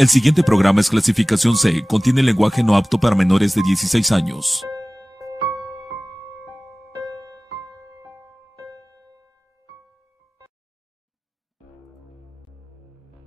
El siguiente programa es clasificación C, contiene lenguaje no apto para menores de 16 años.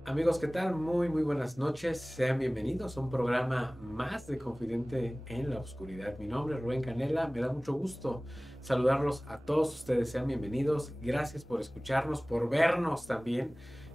Amigos, ¿qué tal? Muy, muy buenas noches. Sean bienvenidos a un programa más de Confidente en la Oscuridad. Mi nombre es Rubén Canela. Me da mucho gusto saludarlos a todos ustedes. Sean bienvenidos. Gracias por escucharnos, por vernos también.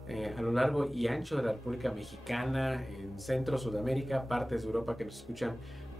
Eh, a lo largo y ancho de la República Mexicana, en Centro, Sudamérica, partes de Europa que nos escuchan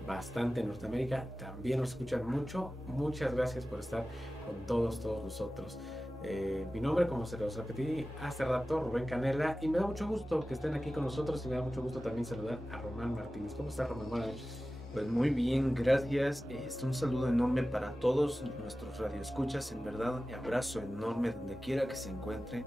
bastante, en Norteamérica también nos escuchan mucho. Muchas gracias por estar con todos, todos nosotros. Eh, mi nombre, como se los repetí hace rato, Rubén Canela, y me da mucho gusto que estén aquí con nosotros y me da mucho gusto también saludar a Román Martínez. ¿Cómo está Román? Buenas noches. Pues muy bien, gracias. Este, un saludo enorme para todos nuestros radioescuchas, en verdad, abrazo enorme donde quiera que se encuentren.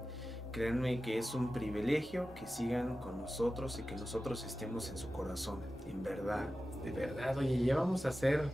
Créanme que es un privilegio que sigan con nosotros y que nosotros estemos en su corazón, en verdad. De verdad, oye, ya vamos a hacer,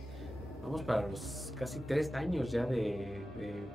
vamos para los casi tres años ya de,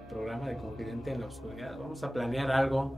programa de Confidente en la Oscuridad. Vamos a planear algo,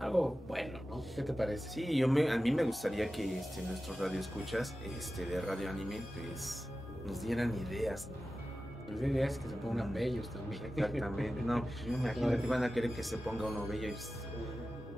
algo bueno, ¿no? ¿Qué te parece? Sí, yo me, a mí me gustaría que este, nuestros radioescuchas este, de Radio Anime pues, nos dieran ideas, ¿no? Pues ideas que se pongan bellos también. Exactamente, no, imagínate, van a querer que se ponga uno bello y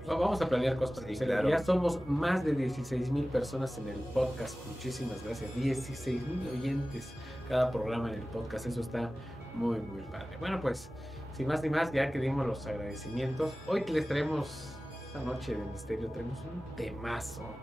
Vamos a planear cosas Ya somos más de 16 mil personas en el podcast. Muchísimas gracias. 16 mil oyentes cada programa en el podcast. Eso está muy, muy padre. Bueno, pues, sin más ni más, ya que dimos los agradecimientos, hoy les traemos, esta noche de misterio, traemos un temazo.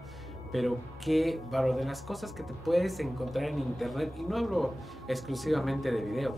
Pero qué, valor de las cosas que te puedes encontrar en internet, y no hablo exclusivamente de videos,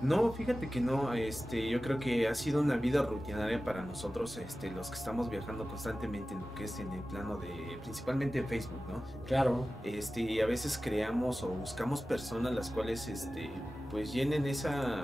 no, fíjate que no, este, yo creo que ha sido una vida rutinaria para nosotros, este, los que estamos viajando constantemente en lo que es en el plano de, principalmente en Facebook, ¿no? Claro. Este, y a veces creamos o buscamos personas las cuales, este, pues llenen esa,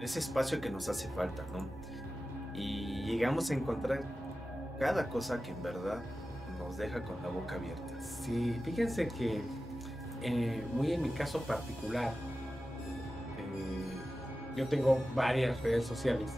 ese espacio que nos hace falta, ¿no? Y llegamos a encontrar cada cosa que en verdad nos deja con la boca abierta. Sí, fíjense que eh, muy en mi caso particular, yo tengo varias redes sociales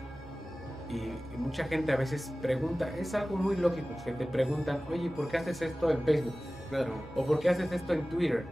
y, mucha gente a veces pregunta, es algo muy lógico, que te preguntan, oye, ¿por qué haces esto en Facebook? Claro. O ¿por qué haces esto en Twitter?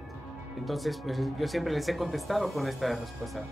Entonces, pues yo siempre les he contestado con esta respuesta.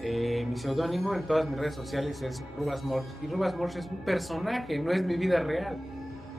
Eh, mi seudónimo en todas mis redes sociales es Rubas Morch. Y Rubas Morch es un personaje, no es mi vida real.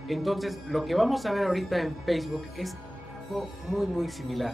Entonces, lo que vamos a ver ahorita en Facebook es algo muy, muy similar.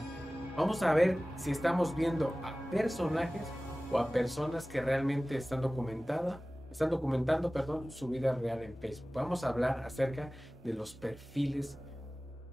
Vamos a ver si estamos viendo a personajes o a personas que realmente están documentada, están documentando, perdón, su vida real en Facebook. Vamos a hablar acerca de los perfiles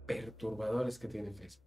perturbadores que tiene Facebook.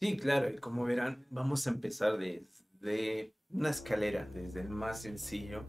Sí, claro, y como verán, vamos a empezar de, una escalera, desde el más sencillo,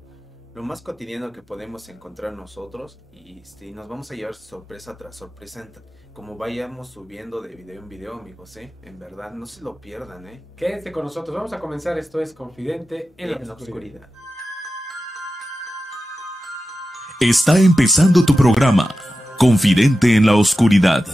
lo más cotidiano que podemos encontrar nosotros, y este, nos vamos a llevar sorpresa tras sorpresa como vayamos subiendo de video en video, amigos, ¿eh? En verdad, no se lo pierdan, ¿eh? Quédense con nosotros. Vamos a comenzar. Esto es Confidente en, la, oscuridad. Está empezando tu programa, Confidente en la Oscuridad.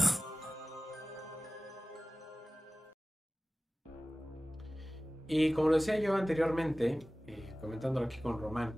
Y como lo decía yo anteriormente, eh, comentándolo aquí con Román,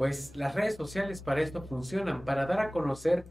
pues las redes sociales para esto funcionan, para dar a conocer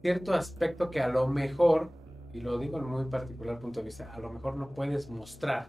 cierto aspecto que a lo mejor, y lo digo en muy particular punto de vista, a lo mejor no puedes mostrar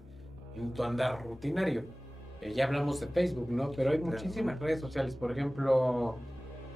en tu andar rutinario. Eh, ya hablamos de Facebook, ¿no? Pero hay muchísimas redes sociales, por ejemplo,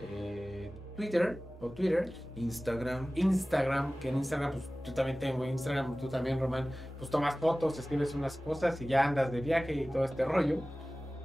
eh, Twitter o Twitter. Instagram. Instagram, que en Instagram, pues yo también tengo Instagram, tú también, Román, pues tomas fotos, escribes unas cosas y ya andas de viaje y todo este rollo.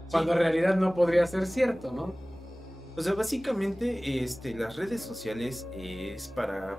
Cuando en realidad no podría ser cierto, ¿no? O sea, básicamente este, las redes sociales es para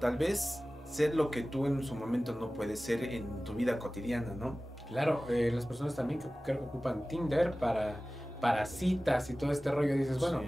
tal vez ser lo que tú en su momento no puedes ser en tu vida cotidiana, ¿no? Claro, eh, las personas también que ocupan Tinder para, para citas y todo este rollo, dices, bueno,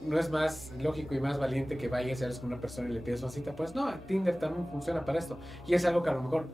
no es más lógico y más valiente que vayas y hables con una persona y le pides una cita. Pues no, Tinder también funciona para esto. Y es algo que a lo mejor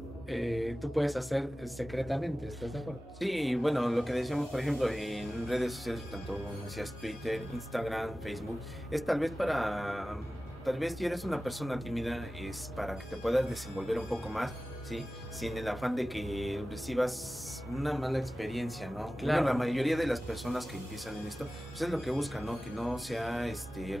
eh, tú puedes hacer secretamente, ¿estás de acuerdo? Sí, bueno, lo que decíamos, por ejemplo, en redes sociales, tanto decías Twitter, Instagram, Facebook, es tal vez para, tal vez si eres una persona tímida, es para que te puedas desenvolver un poco más, ¿sí? Sin el afán de que recibas una mala experiencia, ¿no? Claro. la mayoría de las personas que empiezan en esto, pues es lo que buscan, ¿no? Que no sea este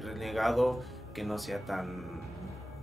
renegado, que no sea tan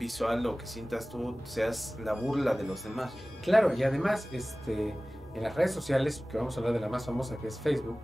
visual o que sientas tú seas la burla de los demás. Claro, y además, este, en las redes sociales, que vamos a hablar de la más famosa que es Facebook,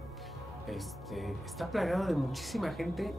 este, está plagado de muchísima gente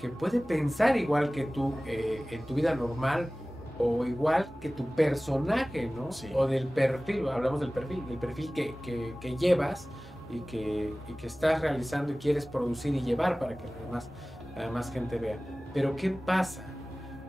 que puede pensar igual que tú eh, en tu vida normal o igual que tu personaje, ¿no? Sí. O del perfil, hablamos del perfil, del perfil que, que- que llevas y que, y que estás realizando y quieres producir y llevar para que la demás, la demás gente vea. Pero ¿qué pasa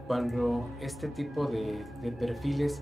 cuando este tipo de, de perfiles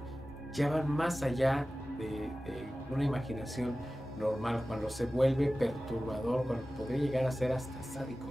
ya van más allá de, de una imaginación normal, cuando se vuelve perturbador, cuando podría llegar a ser hasta sádico?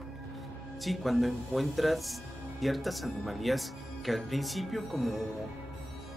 Sí, cuando encuentras ciertas anomalías que al principio como,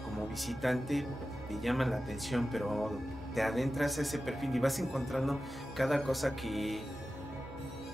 como visitante te llaman la atención, pero te adentras a ese perfil y vas encontrando cada cosa que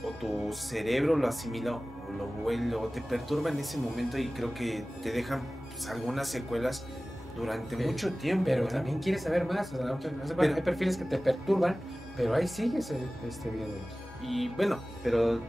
o tu cerebro lo asimila o lo vuelve o te perturba en ese momento y creo que te dejan pues, algunas secuelas durante Pero- mucho tiempo. Pero ¿verdad? también quieres saber más. o sea, no sé, Pero- hay perfiles que te perturban, pero ahí sigues este, viéndolos. Y bueno, pero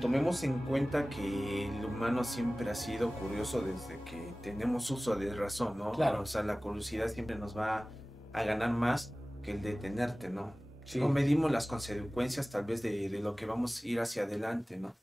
tomemos en cuenta que el humano siempre ha sido curioso desde que tenemos uso de razón, ¿no? Claro. O sea, la curiosidad siempre nos va a ganar más que el detenerte, ¿no? Sí. No medimos las consecuencias tal vez de, de lo que vamos a ir hacia adelante, ¿no?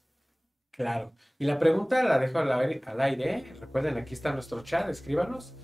Claro. Y la pregunta la dejo al aire. ¿eh? Recuerden, aquí está nuestro chat, escríbanos.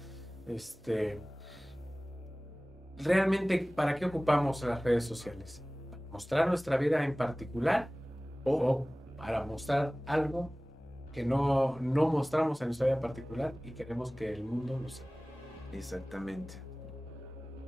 Este, realmente, ¿para qué ocupamos las redes sociales? ¿Para mostrar nuestra vida en particular o para mostrar algo que no, no mostramos en nuestra vida particular y queremos que el mundo lo sepa? Exactamente.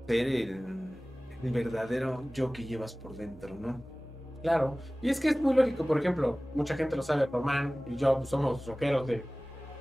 Ser el verdadero yo que llevas por dentro, ¿no? Claro, y es que es muy lógico, por ejemplo, mucha gente lo sabe, Román y yo pues, somos rockeros de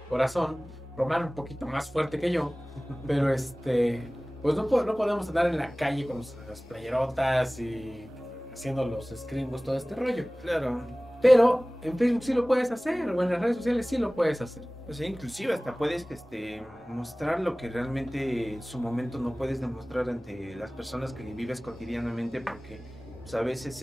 corazón, Román un poquito más fuerte que yo, pero este, pues no, no podemos andar en la calle con las playerotas y haciendo los screens, todo este rollo, Claro. pero en Facebook sí lo puedes hacer, o en las redes sociales sí lo puedes hacer. O sea, inclusive hasta puedes este, mostrar lo que realmente en su momento no puedes demostrar ante las personas que vives cotidianamente porque pues, a veces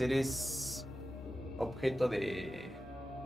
eres objeto de,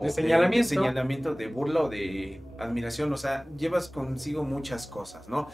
o De señalamiento. señalamiento, de burla o de admiración. O sea, llevas consigo muchas cosas, ¿no?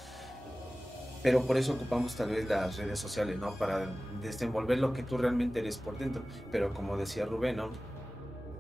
Pero por eso ocupamos tal vez las redes sociales, ¿no? Para desenvolver lo que tú realmente eres por dentro. Pero como decía Rubén, ¿no?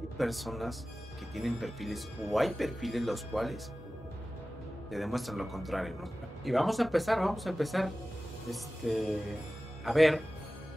Hay personas que tienen perfiles o hay perfiles los cuales te demuestran lo contrario, ¿no? Y vamos a empezar, vamos a empezar este, a ver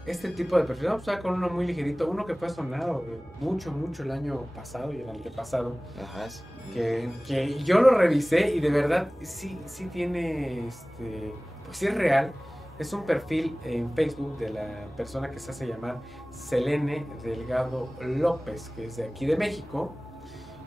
este tipo de perfil. Vamos a con uno muy ligerito, uno que fue sonado eh, mucho, mucho el año pasado y el antepasado. Ajá. que, que yo lo revisé y de verdad sí, sí tiene, este, pues sí es real. Es un perfil en Facebook de la persona que se hace llamar Selene Delgado López, que es de aquí de México,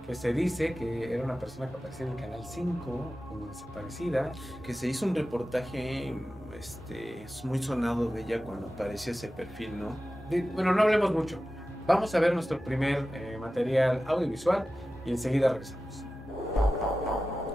que se dice que era una persona que aparecía en el Canal 5, como desaparecida. Que se hizo un reportaje este, es muy sonado de ella cuando aparecía ese perfil, ¿no? De- bueno, no hablemos mucho. Vamos a ver nuestro primer eh, material audiovisual y enseguida regresamos.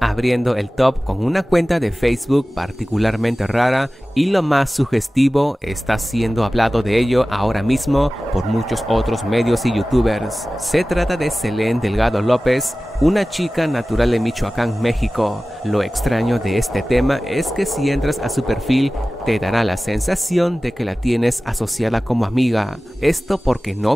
abriendo el top con una cuenta de Facebook particularmente rara y lo más sugestivo está siendo hablado de ello ahora mismo por muchos otros medios y youtubers. Se trata de Selene Delgado López, una chica natural de Michoacán, México. Lo extraño de este tema es que si entras a su perfil te dará la sensación de que la tienes asociada como amiga. Esto porque no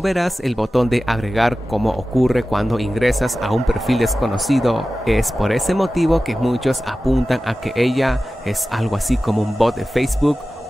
verás el botón de agregar como ocurre cuando ingresas a un perfil desconocido. Es por ese motivo que muchos apuntan a que ella es algo así como un bot de Facebook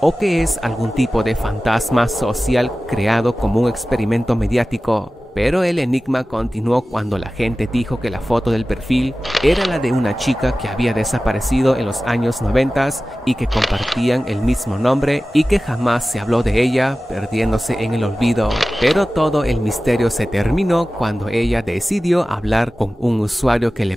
o que es algún tipo de fantasma social creado como un experimento mediático. Pero el enigma continuó cuando la gente dijo que la foto del perfil era la de una chica que había desaparecido en los años 90 y que compartían el mismo nombre y que jamás se habló de ella, perdiéndose en el olvido. Pero todo el misterio se terminó cuando ella decidió hablar con un usuario que le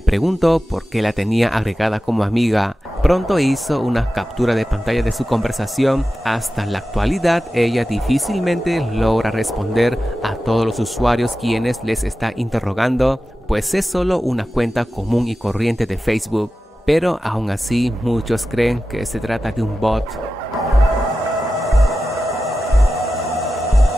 preguntó por qué la tenía agregada como amiga. Pronto hizo una captura de pantalla de su conversación. Hasta la actualidad ella difícilmente logra responder a todos los usuarios quienes les está interrogando, pues es solo una cuenta común y corriente de Facebook. Pero aún así muchos creen que se trata de un bot.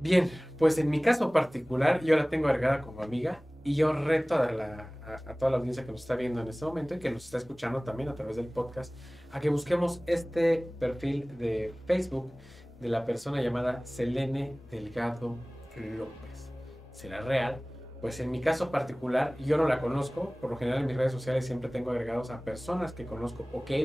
Bien, Pues en mi caso particular, yo la tengo agregada como amiga y yo reto a, la, a, toda la audiencia que nos está viendo en este momento y que nos está escuchando también a través del podcast a que busquemos este perfil de Facebook de la persona llamada Selene Delgado López. ¿Será real? Pues en mi caso particular, yo no la conozco. Por lo general en mis redes sociales siempre tengo agregados a personas que conozco o que he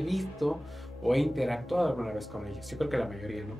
visto o he interactuado alguna vez con ellas. Yo creo que la mayoría, ¿no?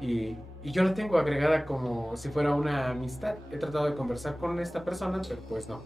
Y, y, yo la tengo agregada como si fuera una amistad. He tratado de conversar con esta persona, pero pues no.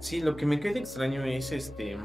Sí, lo que me queda extraño es este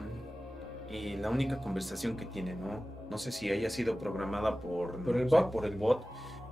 eh, la única conversación que tiene, ¿no? No sé si haya sido programada por, ¿Por el bot. Por el bot.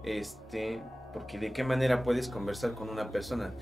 Este, porque de qué manera puedes conversar con una persona.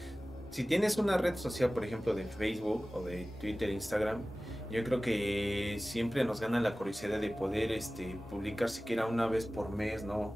Si tienes una red social, por ejemplo, de Facebook o de Twitter, Instagram, yo creo que siempre nos gana la curiosidad de poder este, publicar siquiera una vez por mes, ¿no?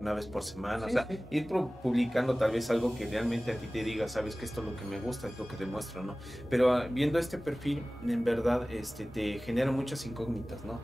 Una vez por semana. o sea, ir publicando tal vez algo que realmente a ti te diga, sabes que esto es lo que me gusta, es lo que demuestro, ¿no? Pero ah, viendo este perfil, en verdad, este, te genera muchas incógnitas, ¿no?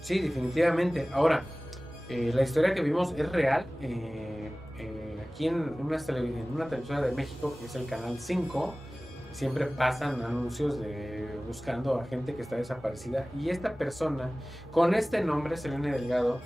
Sí, definitivamente. Ahora, eh, la historia que vimos es real. Eh, eh, aquí en una, en una televisora de México, que es el Canal 5, siempre pasan anuncios de buscando a gente que está desaparecida. Y esta persona, con este nombre, Selene Delgado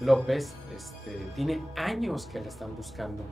López, este, tiene años que la están buscando.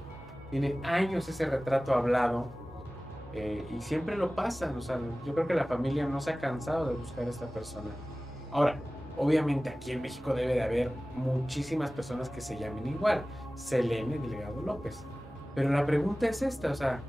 Tiene años ese retrato hablado. y siempre lo pasan. O sea, yo creo que la familia no se ha cansado de buscar a esta persona. Ahora, Obviamente aquí en México debe de haber muchísimas personas que se llamen igual, Selene Delegado López. Pero la pregunta es esta, o sea,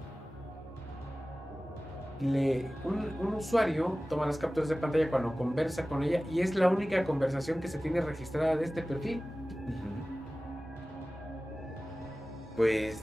un, usuario toma las capturas de pantalla cuando conversa con ella y es la única conversación que se tiene registrada de este perfil. Pues,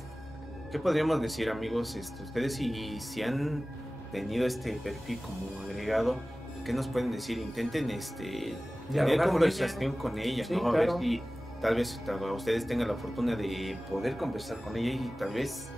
¿qué podríamos decir amigos? Esto, ustedes si, si han tenido este perfil como agregado, ¿qué nos pueden decir? Intenten este tener conversación con ella, ¿no? A ver si tal vez ustedes tengan la fortuna de poder conversar con ella y tal vez,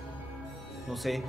no sé,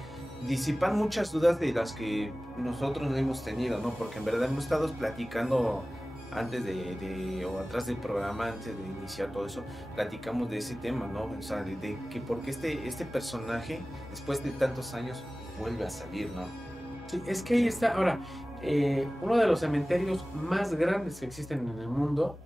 disipar muchas dudas de las que nosotros hemos tenido, ¿no? Porque en verdad hemos estado platicando antes de, o atrás del programa, antes de iniciar todo eso, platicamos de ese tema, ¿no? O sea, de, que porque este, este personaje, después de tantos años, vuelve a salir, ¿no? Sí, es que ahí está, ahora, eh, uno de los cementerios más grandes que existen en el mundo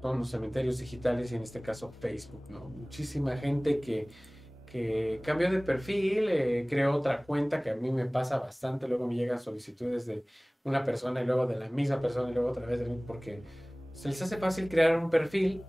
son los cementerios digitales y en este caso Facebook, ¿no? Muchísima gente que, que cambió de perfil, eh, creó otra cuenta que a mí me pasa bastante, luego me llegan solicitudes de una persona y luego de la misma persona y luego otra vez de mí porque se les hace fácil crear un perfil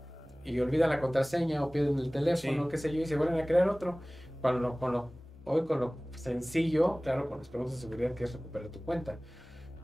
y olvidan la contraseña o pierden el teléfono, qué sé yo, y se vuelven a crear otro. Con lo, con lo, hoy con lo sencillo, claro, con las preguntas de seguridad que es recuperar tu cuenta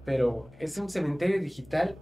pero es un cementerio digital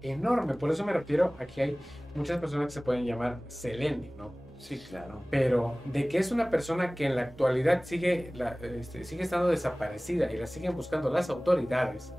enorme. Por eso me refiero a que hay muchas personas que se pueden llamar Selene, ¿no? Sí, claro. Pero de que es una persona que en la actualidad sigue, este, sigue estando desaparecida y la siguen buscando las autoridades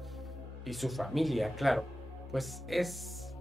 y su familia, claro, pues es,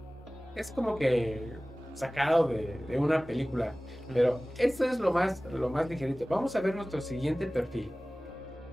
es como que sacado de, de una película. Pero esto es lo más, lo más ligerito. Vamos a ver nuestro siguiente perfil.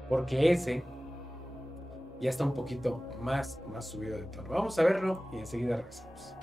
Porque ese ya está un poquito más, más subido de tono. Vamos a verlo y enseguida regresamos.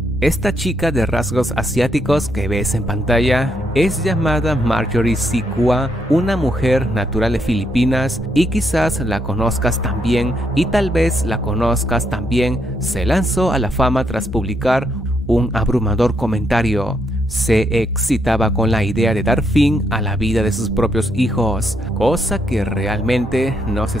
Esta chica de rasgos asiáticos que ves en pantalla es llamada Marjorie Sikua, una mujer natural de Filipinas y quizás la conozcas también y tal vez la conozcas también, se lanzó a la fama tras publicar un abrumador comentario se excitaba con la idea de dar fin a la vida de sus propios hijos, cosa que realmente no se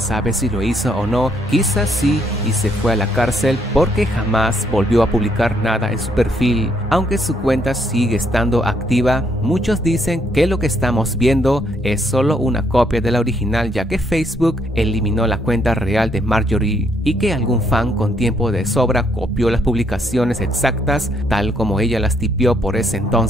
sabe si lo hizo o no, quizás sí y se fue a la cárcel porque jamás volvió a publicar nada en su perfil. Aunque su cuenta sigue estando activa, muchos dicen que lo que estamos viendo es solo una copia de la original ya que Facebook eliminó la cuenta real de Marjorie y que algún fan con tiempo de sobra copió las publicaciones exactas tal como ella las tipió por ese entonces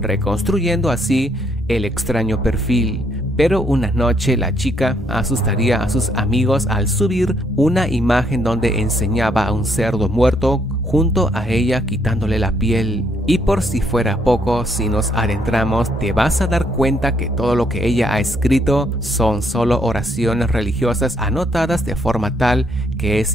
reconstruyendo así el extraño perfil. Pero una noche la chica asustaría a sus amigos al subir una imagen donde enseñaba a un cerdo muerto junto a ella quitándole la piel. Y por si fuera poco, si nos adentramos, te vas a dar cuenta que todo lo que ella ha escrito son solo oraciones religiosas anotadas de forma tal que es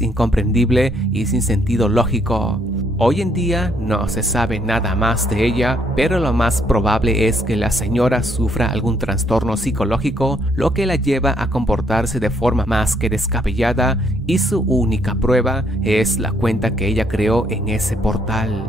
incomprendible y sin sentido lógico. Hoy en día no se sabe nada más de ella, pero lo más probable es que la señora sufra algún trastorno psicológico, lo que la lleva a comportarse de forma más que descabellada y su única prueba es la cuenta que ella creó en ese portal.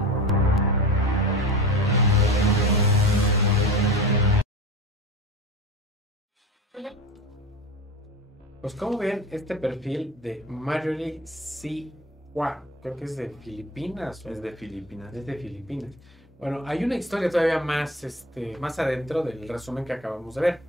Pues como ven, este perfil de Marjorie C. Hua, creo que es de Filipinas. o- Es de Filipinas. Es de Filipinas. Bueno, hay una historia todavía más, este, más adentro del resumen que acabamos de ver.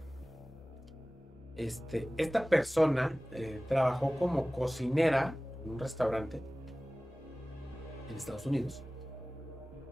Este, esta persona eh, trabajó como cocinera en un restaurante en Estados Unidos.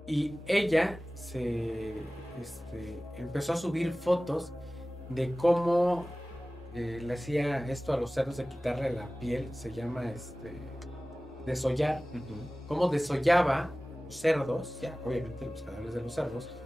Y ella se este, empezó a subir fotos de cómo eh, le hacía esto a los cerdos de quitarle la piel. Se llama este, desollar cómo desollaba los cerdos, ya obviamente los cadáveres de los cerdos,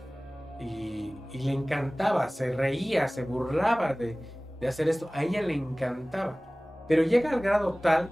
y, y le encantaba, se reía, se burlaba de, de hacer esto, a ella le encantaba, pero llega al grado tal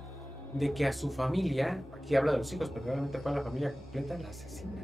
de que a su familia, aquí habla de los hijos, pero realmente fue a la familia completa, la asesina.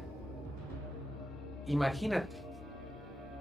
Imagínate,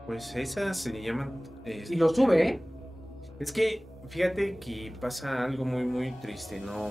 Pues esas se llaman. eh, y lo sube, ¿eh? Es que fíjate que pasa algo muy muy triste, ¿no?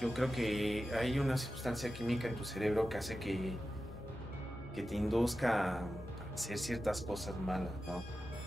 Yo creo que hay una sustancia química en tu cerebro que hace que, que te induzca a hacer ciertas cosas malas, ¿no?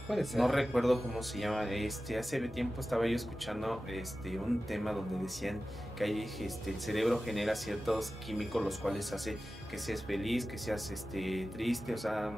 Puede ser. No recuerdo cómo se llama, este, hace tiempo estaba yo escuchando este, un tema donde decían que hay, este, el cerebro genera ciertos químicos los cuales hace que seas feliz, que seas este, triste, o sea,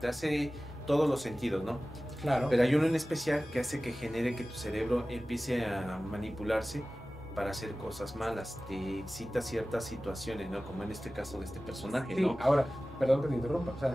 te hace todos los sentidos, ¿no? claro. Pero hay uno en especial que hace que genere que tu cerebro empiece a manipularse para hacer cosas malas. Te excita ciertas situaciones, ¿no? Como en este caso de este personaje, Sí, ¿no? ahora, perdón que te interrumpa, o sea,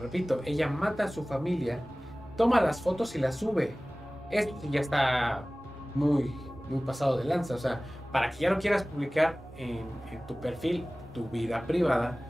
repito, ella mata a su familia, toma las fotos y las sube. Esto ya está muy, muy pasado de lanza, o sea, para que ya no quieras publicar en, en tu perfil tu vida privada,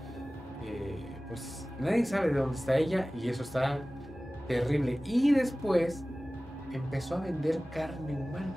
eh, pues nadie sabe de dónde está ella y eso está terrible. Y después empezó a vender carne humana.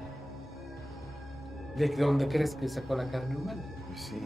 ¿De dónde crees que sacó la carne humana? Pues sí.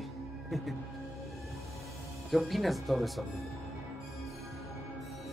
¿Qué opinas de todo eso?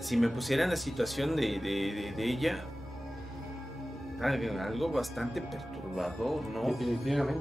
Si me pusiera en la situación de, de- de- de ella, algo, bastante perturbador, ¿no? Definitivamente.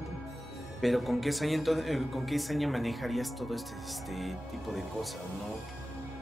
Pero ¿con qué saña, entonces, eh, ¿con qué saña manejarías todo este, este tipo de cosas, no?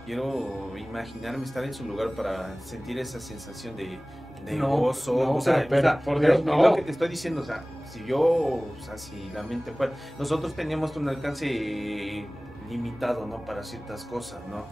Quiero imaginarme estar en su lugar para sentir esa sensación de, de No, gozo. no, o sea, pero- o sea, por Dios, es no. lo que te estoy diciendo, o sea, si yo, o sea, si la mente fuera... Nosotros teníamos un alcance limitado, ¿no? Para ciertas cosas, ¿no?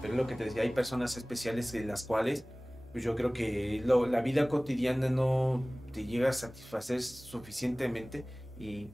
Pero es lo que te decía, hay personas especiales en las cuales pues yo creo que lo- la vida cotidiana no te llega a satisfacer suficientemente y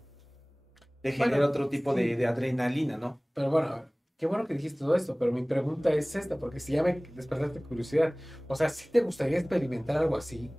te Bueno, genera otro tipo de, de adrenalina, ¿no? Pero bueno, qué bueno que dijiste todo esto, pero mi pregunta es esta, porque si ya me despertaste curiosidad, o sea, ¿sí te gustaría experimentar algo así?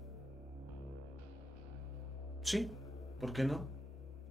Sí, ¿por qué no?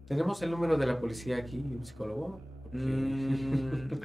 Tenemos el número de la policía aquí, un psicólogo. Mm,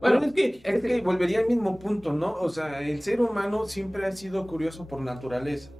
Bueno, bueno, es que, es este- que volvería al mismo punto, ¿no? O sea, el ser humano siempre ha sido curioso por naturaleza,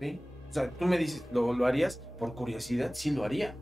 ¿sí? O sea, tú me dices, ¿lo, lo harías por curiosidad? Sí, lo haría.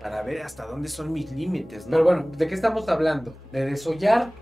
Para ver hasta dónde son mis límites, ¿no? Pero bueno, ¿de qué estamos hablando? ¿De desollar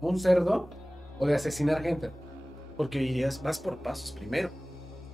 un cerdo o de asesinar gente? Porque irías, vas por pasos primero.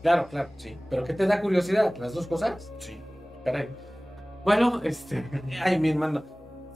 Claro, claro. Sí, ¿Pero qué te da curiosidad? ¿Las dos cosas? sí. Caray. Bueno, este... Ay, mi hermano.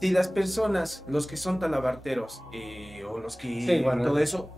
Si las personas, los que son talabarteros eh, o los que Sí, bueno. todo eso,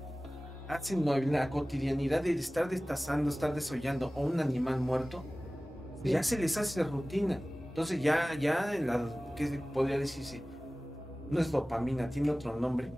hacen la cotidianidad de estar destazando, estar desollando a un animal muerto, Sí. ya se les hace rutina. Entonces ya, ya, la, ¿qué podría decirse? No es dopamina, tiene otro nombre.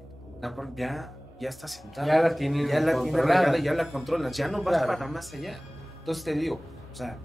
Ya, ya está sentada. Ya la tienen ya la tiene controlada. ya la controlas, ya no vas Claro. para más allá. Entonces te digo, o sea,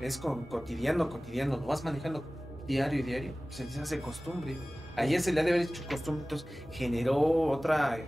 es con, cotidiano, cotidiano, lo vas manejando diario, diario, se les hace costumbre. Ayer se le ha de haber hecho costumbre, entonces generó otra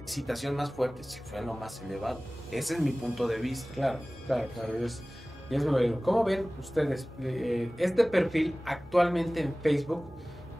excitación más fuerte, se fue a lo más elevado. Ese es mi punto de vista. Claro, claro, claro. es, y es válido. ¿Cómo ven ustedes? Eh, este perfil actualmente en Facebook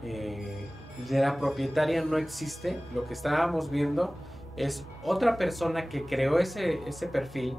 eh, de la propietaria no existe. Lo que estábamos viendo es otra persona que creó ese, ese perfil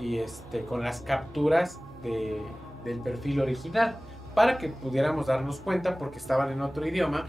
y este, con las capturas de- del perfil original. para que pudiéramos darnos cuenta porque estaban en otro idioma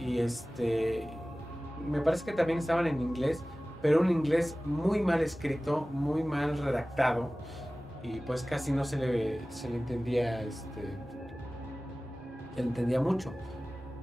y este me parece que también estaban en inglés, pero un inglés muy mal escrito, muy mal redactado y pues casi no se le, se le entendía este se le entendía mucho.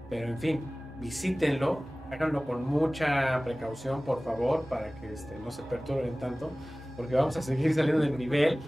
Pero en fin, visítenlo, háganlo con mucha precaución, por favor, para que este, no se perturben tanto, porque vamos a seguir saliendo del nivel.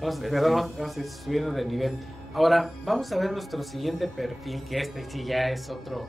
Vamos, perdón, vamos a ir subiendo del nivel. Ahora, vamos a ver nuestro siguiente perfil, que este sí ya es otro,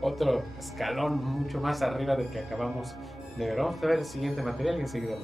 otro escalón mucho más arriba del que acabamos de ver. Vamos a ver el siguiente material y enseguida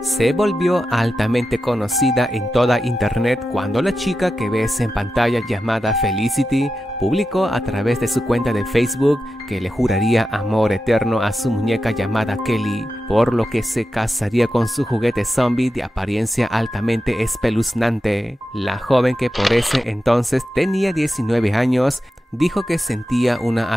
se volvió altamente conocida en toda internet cuando la chica que ves en pantalla llamada Felicity publicó a través de su cuenta de Facebook que le juraría amor eterno a su muñeca llamada Kelly, por lo que se casaría con su juguete zombie de apariencia altamente espeluznante. La joven que por ese entonces tenía 19 años dijo que sentía una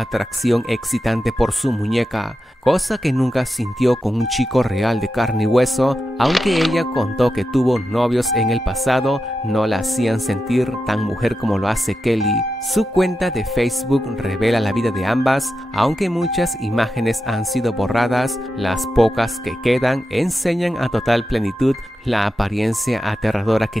atracción excitante por su muñeca, cosa que nunca sintió con un chico real de carne y hueso, aunque ella contó que tuvo novios en el pasado, no la hacían sentir tan mujer como lo hace Kelly. Su cuenta de Facebook revela la vida de ambas, aunque muchas imágenes han sido borradas, las pocas que quedan enseñan a total plenitud la apariencia aterradora que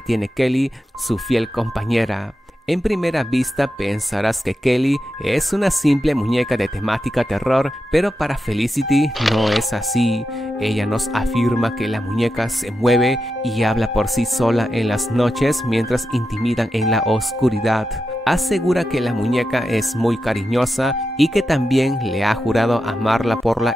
tiene Kelly, su fiel compañera. En primera vista pensarás que Kelly es una simple muñeca de temática terror, pero para Felicity no es así. Ella nos afirma que la muñeca se mueve y habla por sí sola en las noches mientras intimidan en la oscuridad. Asegura que la muñeca es muy cariñosa y que también le ha jurado amarla por la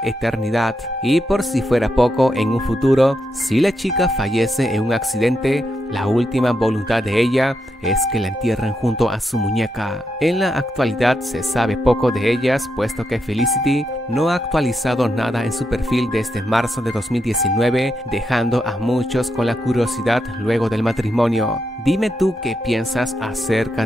eternidad. Y por si fuera poco, en un futuro, si la chica fallece en un accidente, la última voluntad de ella es que la entierren junto a su muñeca. En la actualidad se sabe poco de ellas, puesto que Felicity no ha actualizado nada en su perfil desde marzo de 2019, dejando a muchos con la curiosidad luego del matrimonio. Dime tú qué piensas acerca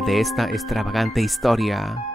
de esta extravagante historia.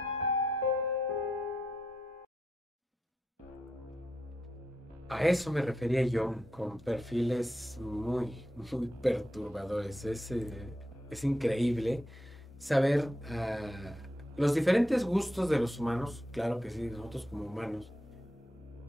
A eso me refería yo, con perfiles muy, muy perturbadores. Es, eh, es increíble saber ah, los diferentes gustos de los humanos, claro que sí, nosotros como humanos.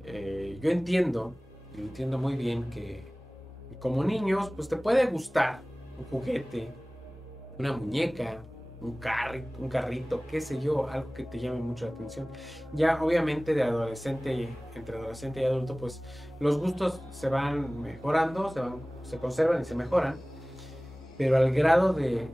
Eh, yo entiendo, y entiendo muy bien que como niños, pues te puede gustar un juguete, una muñeca, un carrito, un carrito, qué sé yo, algo que te llame mucho la atención. Ya obviamente de adolescente, entre adolescente y adulto, pues los gustos se van mejorando, se, van, se conservan y se mejoran, pero al grado de,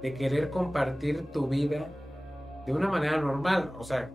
de querer compartir tu vida de una manera normal, o sea,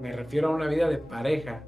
me refiero a una vida de pareja,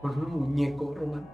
con un muñeco, Román.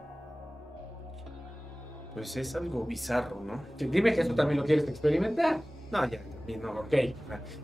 Pues es algo bizarro, ¿no? Dime que eso también lo quieres experimentar. No, ya, no. Ok.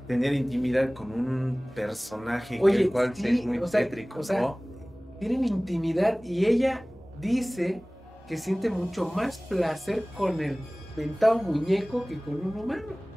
Tener intimidad con un personaje que el cual sí, es muy o sea, tétrico, o sea, ¿no? tienen intimidad y ella dice que siente mucho más placer con el mentado muñeco que con un humano.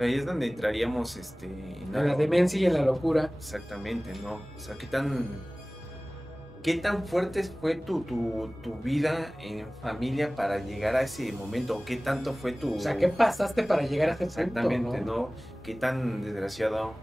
Ahí es donde entraríamos este, en En la demencia y en la locura. Exactamente, ¿no? O sea, ¿qué tan, qué tan fuerte fue tu, tu, tu vida en familia para llegar a ese momento? ¿O qué tanto fue tu... O sea, ¿qué pasaste para llegar a ese punto? Exactamente, ¿no? ¿no? ¿Qué tan desgraciado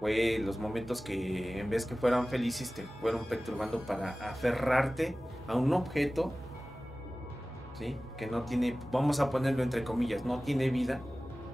fue los momentos que en vez que fueran felices te fueron perturbando para aferrarte a un objeto, ¿sí? Que no tiene, vamos a ponerlo entre comillas, no tiene vida,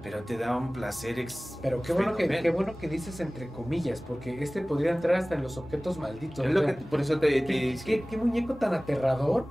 pero te da un placer ex Pero qué bueno, que, qué bueno que dices entre comillas, porque este podría entrar hasta en los objetos malditos. Es lo que, por eso te, te ¿qué, qué- qué muñeco tan aterrador?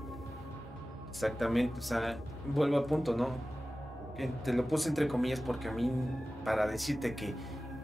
Exactamente, o sea, vuelvo al punto, ¿no? Te lo puse entre comillas porque a mí, para decirte que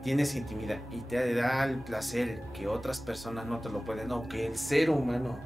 tienes intimidad y te da el placer que otras personas no te lo pueden, o que el ser humano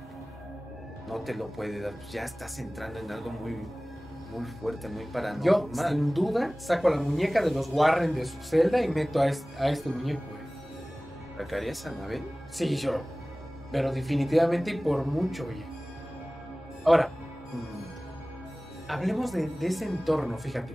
no te lo puede dar, pues ya estás entrando en algo muy, muy fuerte, muy Yo, paranormal. sin duda, saco la muñeca de los Warren de su celda y meto a este, a este muñeco. güey. ¿Sacarías a Anabel? Sí, yo. Pero definitivamente y por mucho, oye. Ahora, mm, hablemos de, de ese entorno, fíjate.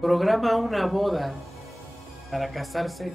Programa una boda para casarse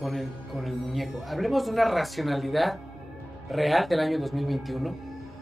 con el, con el muñeco. Hablemos de una racionalidad real del año 2021.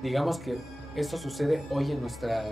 Digamos que esto sucede hoy en nuestra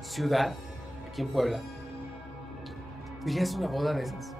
ciudad, aquí en Puebla. ¿Dirías una boda de esas?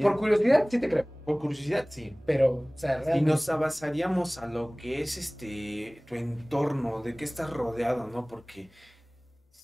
Por curiosidad, sí te creo. por curiosidad, sí. Pero, o sea, Y realmente. nos abasaríamos a lo que es este tu entorno, de qué estás rodeado, ¿no? Porque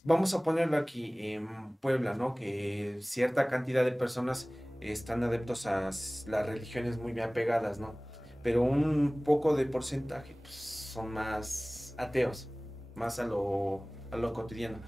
vamos a ponerlo aquí en Puebla, ¿no? Que cierta cantidad de personas están adeptos a las religiones muy bien apegadas, ¿no? Pero un poco de porcentaje pues, son más ateos, más a lo, a lo cotidiano.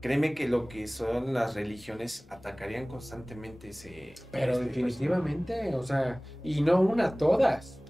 Créeme que lo que son las religiones atacarían constantemente ese... Pero ese- definitivamente, o sea, y no una, todas.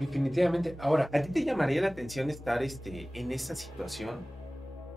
Definitivamente. Ahora, ¿A ti te llamaría la atención estar este, en esa situación?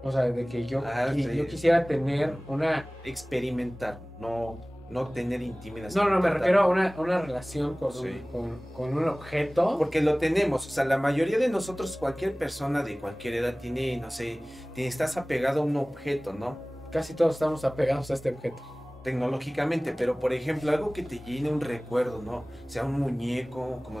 o sea, de que yo, Ah, sí. yo quisiera tener una. Experimentar, no, no tener intimidad. No, no, me refiero a una, una relación con, un- con un objeto. Porque lo tenemos, o sea, la mayoría de nosotros, cualquier persona de cualquier edad tiene, no sé, tiene- estás apegado a un objeto, ¿no? Casi todos estamos apegados a este objeto. Tecnológicamente, pero por ejemplo, algo que te llene un recuerdo, ¿no? Sea un muñeco, como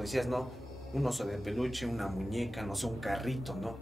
decías, ¿no? Un oso de peluche, una muñeca, no sé, un carrito, ¿no?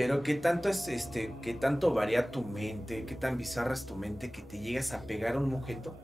Pero qué tanto es este, qué tanto varía tu mente, qué tan bizarra es tu mente que te llegas a pegar a un objeto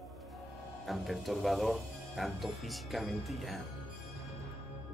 tan perturbador, tanto físicamente ya.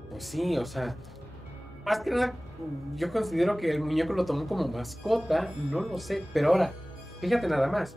Pues sí, o sea. Más que nada, yo considero que el muñeco lo tomó como mascota, no lo sé. Pero ahora, fíjate nada más.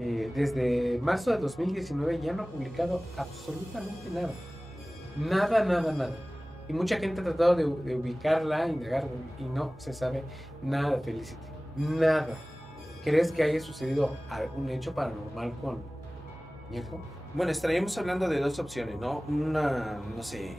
Eh, desde marzo de 2019 ya no ha publicado absolutamente nada. Nada, nada, nada. Y mucha gente ha tratado de, de ubicarla, indagar, y no se sabe nada Felicity. Nada. ¿Crees que haya sucedido algún hecho paranormal con muñeco? Bueno, estaríamos hablando de dos opciones, ¿no? Una, no sé,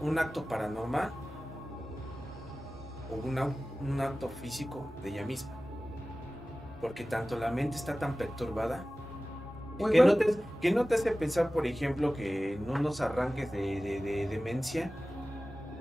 un acto paranormal o una- un acto físico de ella misma. Porque tanto la mente está tan perturbada O que igual- no, te, que no te hace pensar, por ejemplo, que en unos arranques de, de- de demencia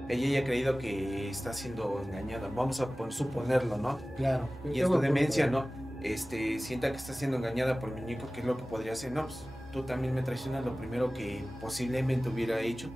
ella haya creído que está siendo engañada. Vamos a pon- suponerlo, ¿no? Claro. Y es tu demencia, ¿no? Este, sienta que está siendo engañada por el muñeco, ¿qué es lo que podría hacer? No, pues tú también me traicionas, lo primero que posiblemente hubiera hecho,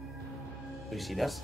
suicidarse.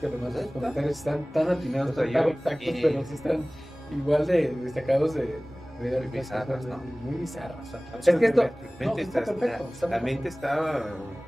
Que además los comentarios están tan atinados, O sea, tan, exactos, eh, pero sí están igual de destacados de, de Muy bizarras, ¿no? Muy bizarras. es que esto. La mente no, está está- perfecto, está la mente está,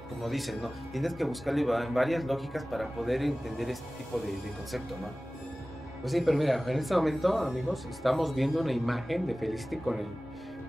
como dices, ¿no? Tienes que buscarle va- varias lógicas para poder entender este tipo de, de concepto, ¿no? Pues sí, pero mira, en este momento, amigos, estamos viendo una imagen de Felicity con el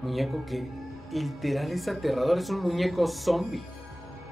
muñeco que literal es aterrador. Es un muñeco zombie.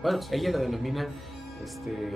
Bueno, ella lo denomina. Este.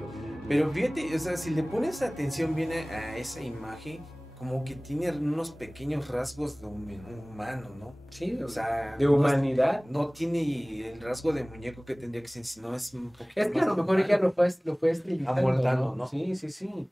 Pero fíjate, o sea, si le pones atención bien a, a esa imagen, como que tiene unos pequeños rasgos de hum- humano, ¿no? Sí, O sea, de humanidad. no tiene el rasgo de muñeco que tendría que ser, sino es un poquito Es que a lo mejor ella lo fue, lo fue Amoldando, ¿no? Sí, sí, sí.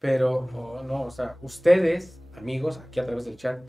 Pero, oh, no, o sea, ustedes, amigos, aquí a través del chat,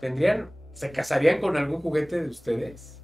¿tendrían, se casarían con algún juguete de ustedes?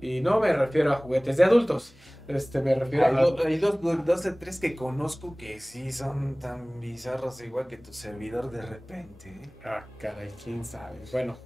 Y no me refiero a juguetes de adultos, este, me refiero Hay, a... do- hay dos, dos, de tres que conozco que sí son tan bizarros, igual que tu servidor de repente. ¿eh? Ah, caray, quién sabe. Bueno,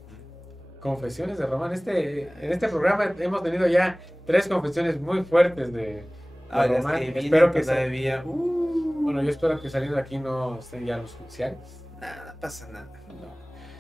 confesiones de Román. Este, en este programa hemos tenido ya tres confesiones muy fuertes de, de Ah, Román. que espero que todavía. Uh, bueno, yo espero que saliendo de aquí no estén ya los judiciales. nada, pasa nada. No.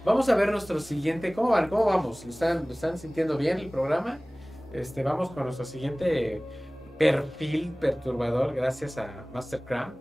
Vamos a ver nuestro siguiente. ¿Cómo van? ¿Cómo vamos? ¿Lo están, lo están sintiendo bien el programa? Este, vamos con nuestro siguiente perfil perturbador, gracias a Mastercraft.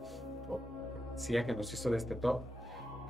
Decía que nos hizo de este top.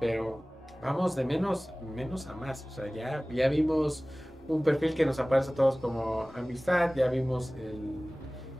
Pero vamos de menos, menos a más. O sea, ya, ya vimos un perfil que nos aparece a todos como amistad. Ya vimos el,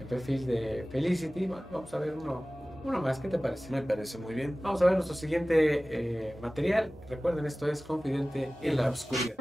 el perfil de Felicity. Bueno, vamos a ver uno, uno más. ¿Qué te parece? Me parece muy bien. Vamos a ver nuestro siguiente eh, material. Recuerden, esto es Confidente en la Oscuridad.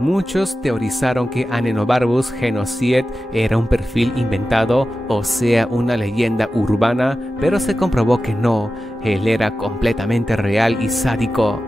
Muchos teorizaron que Anenobarbus Genocide era un perfil inventado, o sea, una leyenda urbana, pero se comprobó que no, él era completamente real y sádico.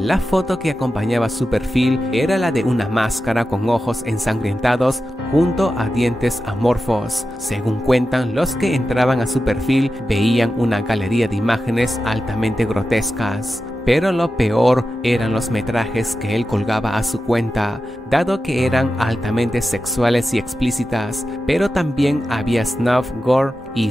La foto que acompañaba su perfil era la de una máscara con ojos ensangrentados junto a dientes amorfos. Según cuentan, los que entraban a su perfil veían una galería de imágenes altamente grotescas. Pero lo peor eran los metrajes que él colgaba a su cuenta, dado que eran altamente sexuales y explícitas, pero también había snuff, gore y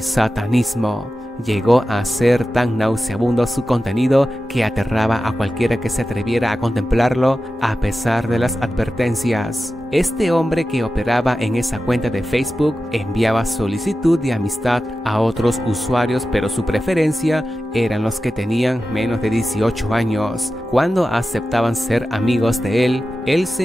satanismo. Llegó a ser tan nauseabundo su contenido que aterraba a cualquiera que se atreviera a contemplarlo a pesar de las advertencias. Este hombre que operaba en esa cuenta de Facebook enviaba solicitud de amistad a otros usuarios, pero su preferencia eran los que tenían menos de 18 años. Cuando aceptaban ser amigos de él, él se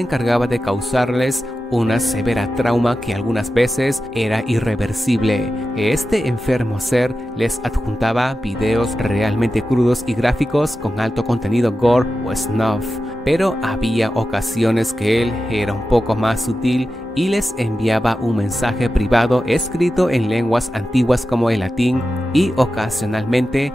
encargaba de causarles una severa trauma que algunas veces era irreversible. Este enfermo ser les adjuntaba videos realmente crudos y gráficos con alto contenido gore o snuff, pero había ocasiones que él era un poco más sutil y les enviaba un mensaje privado escrito en lenguas antiguas como el latín y ocasionalmente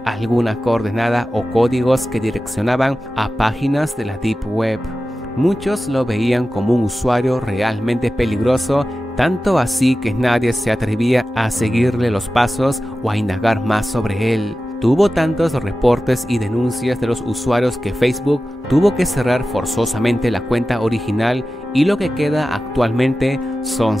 alguna coordenada o códigos que direccionaban a páginas de la Deep Web. Muchos lo veían como un usuario realmente peligroso, tanto así que nadie se atrevía a seguirle los pasos o a indagar más sobre él. Tuvo tantos reportes y denuncias de los usuarios que Facebook tuvo que cerrar forzosamente la cuenta original y lo que queda actualmente son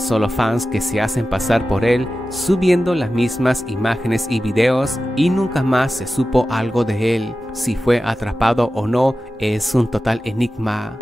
solo fans que se hacen pasar por él subiendo las mismas imágenes y videos y nunca más se supo algo de él. Si fue atrapado o no es un total enigma.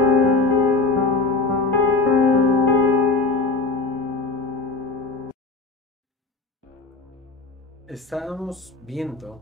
Estábamos viendo,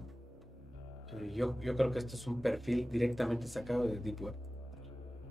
eh, yo, yo creo que esto es un perfil directamente sacado de Deep Web.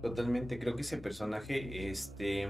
Totalmente, creo que ese personaje este,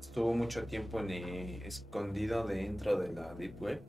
estuvo mucho tiempo en, eh, escondido dentro de la Deep Web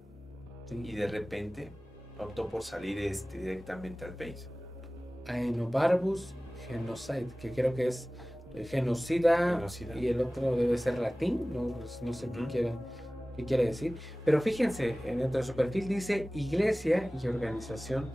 y de repente optó por salir este, directamente al Face. Aenobarbus Genocide, que creo que es eh, genocida, Genocida. y el otro debe ser latín, no, pues, no sé qué, Ujú. Qué quiere decir. Pero fíjense, dentro de su perfil dice iglesia y organización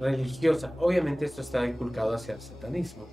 religiosa. Obviamente esto está inculcado hacia el satanismo.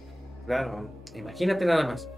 Claro, Imagínate nada más.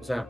O sea,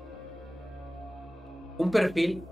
un perfil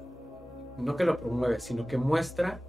no que lo promueve, sino que muestra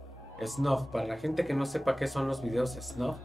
snuff. Para la gente que no sepa qué son los videos snuff,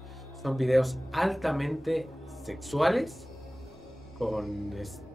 son videos altamente sexuales con este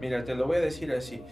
mira, te lo voy a decir así.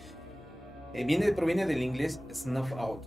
Eh, viene, proviene del inglés snuff out,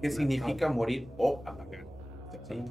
que significa morir o apagar. ¿sí?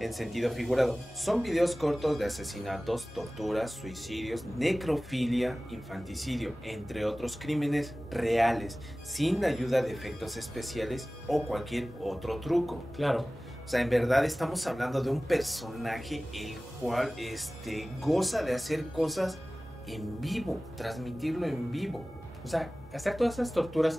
En sentido figurado. Son videos cortos de asesinatos, torturas, suicidios, necrofilia, infanticidio, entre otros crímenes reales, sin la ayuda de efectos especiales o cualquier otro truco. Claro, O sea, en verdad estamos hablando de un personaje el cual este, goza de hacer cosas en vivo, transmitirlo en vivo. o sea, hacer todas esas torturas,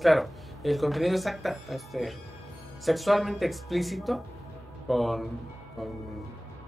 claro, el contenido exacta, este, sexualmente explícito con, con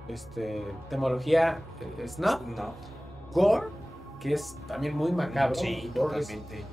este, temología eh, snuff, No, gore, que es también muy macabro. sí, gore es- totalmente.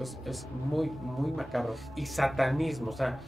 es, es muy, muy macabro. Y satanismo, o sea,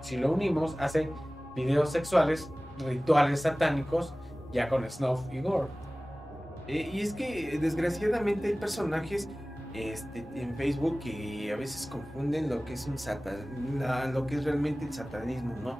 si lo unimos, hace videos sexuales, rituales satánicos, ya con snuff y gore. Eh, y es que desgraciadamente hay personajes este, en Facebook que a veces confunden lo que es un satan, la- lo que es realmente el satanismo, ¿no?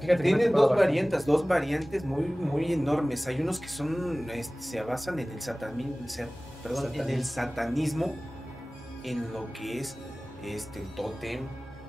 Fíjate dos variantes, dos variantes muy, muy enormes. Hay unos que son, este, se basan en el satanismo, perdón, en el satanismo, en lo que es este el tótem,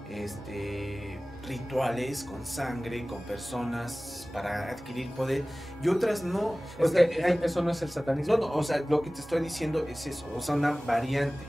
este rituales con sangre, con personas para adquirir poder y otras no. O Es sea, que hay- eso no es el satanismo. no, no, o sea, lo que te estoy diciendo es eso, o sea, una variante.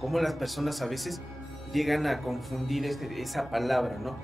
Cómo las personas a veces llegan a confundir este- esa palabra, ¿no?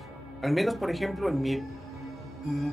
Al menos, por ejemplo, en mi mm,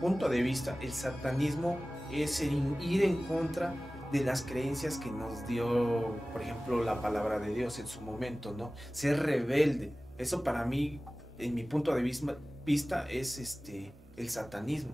punto de vista, el satanismo es el ir en contra de las creencias que nos dio, por ejemplo, la palabra de Dios en su momento, ¿no? Ser rebelde. Eso para mí, en mi punto de vista, es este el satanismo.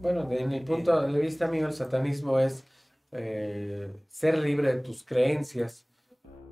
Bueno, de mi punto de vista mío, el satanismo es eh, ser libre de tus creencias.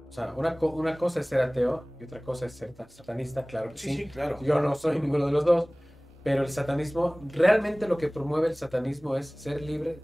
O sea, una, co- una cosa es ser ateo y otra cosa es ser ta- satanista, claro que sí. claro. Yo no soy ninguno de los dos, pero el satanismo, realmente lo que promueve el satanismo es ser libre,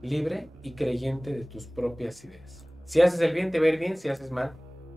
libre y creyente de tus propias ideas. Si haces el bien, te va a ir bien, si haces mal,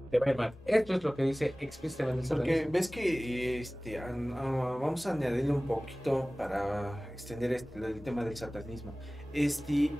te va a ir mal. Esto es lo que dice explícitamente el Porque ves que este, vamos a añadirle un poquito para extender este, el tema del satanismo. Este,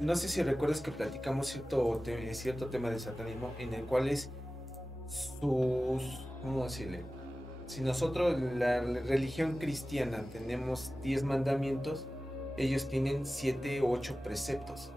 no sé si recuerdas que platicamos cierto, te- cierto tema del satanismo en el cual es sus, ¿cómo decirle? si nosotros, la religión cristiana, tenemos 10 mandamientos, ellos tienen 7 o 8 preceptos,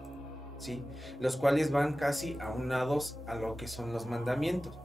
¿sí? Los cuales van casi aunados a lo que son los mandamientos,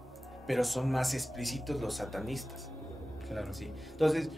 pero son más explícitos los satanistas. Claro. ¿sí? Entonces,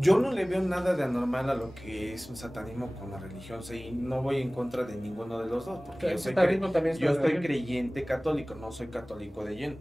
yo no le veo nada de anormal a lo que es un satanismo con la religión, ¿sí? y no voy en contra de ninguno de los dos, porque yo soy, cre- también yo estoy creyente católico, no soy católico de lleno.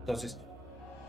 Entonces,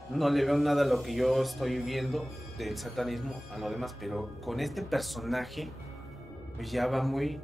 no le veo nada a lo que yo estoy viendo del satanismo a lo demás, pero con este personaje, pues ya va muy,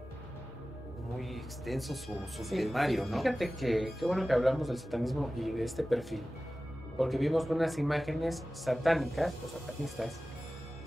muy extenso su, su Sí, temario, ¿no? Fíjate que qué bueno que hablamos del satanismo y de este perfil, porque vimos unas imágenes satánicas o satanistas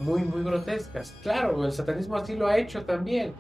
muy, muy grotescas. Claro, el satanismo así lo ha hecho también,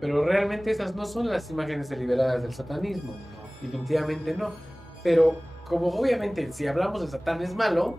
pero realmente esas no son las imágenes deliberadas del satanismo, definitivamente no. Pero como obviamente si hablamos de Satán es malo,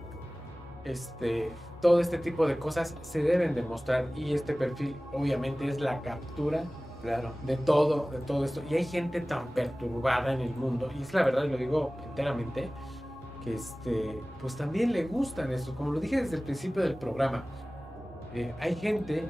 este, todo este tipo de cosas se deben demostrar y este perfil obviamente es la captura Claro. de todo, de todo esto. Y hay gente tan perturbada en el mundo, y es la verdad, y lo digo enteramente, que este, pues también le gustan esto. Como lo dije desde el principio del programa, eh, hay gente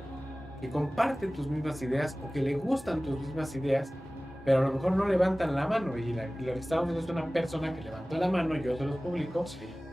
que comparte tus mismas ideas o que le gustan tus mismas ideas, pero a lo mejor no levantan la mano. Y, la- y lo que estamos viendo es una persona que levantó la mano, yo se los publico,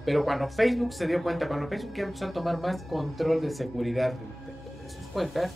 pero cuando Facebook se dio cuenta, cuando Facebook ya empezó a tomar más control de seguridad de, de- de sus cuentas,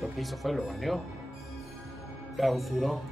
lo que hizo fue lo baneó. Clausuró.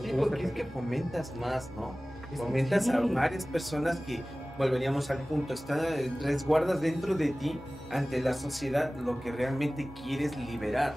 Sí, porque es que fomentas más, ¿no? Fomentas a varias personas que volveríamos al punto, está, resguardas dentro de ti ante la sociedad lo que realmente quieres liberar.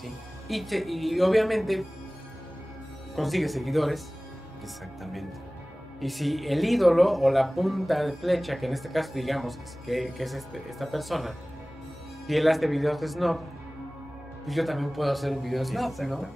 ¿Sí? Y, obviamente consigue seguidores. Exactamente. Y si el ídolo o la punta de flecha, que en este caso digamos que es, que, es este- esta persona, si él hace videos de snob, pues yo también puedo hacer un video de snob, ¿no?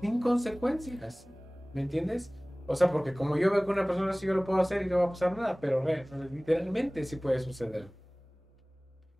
Sin consecuencias. ¿Me entiendes? O sea, porque como yo veo que una persona así yo lo puedo hacer y no va a pasar nada, pero re- literalmente sí puede suceder.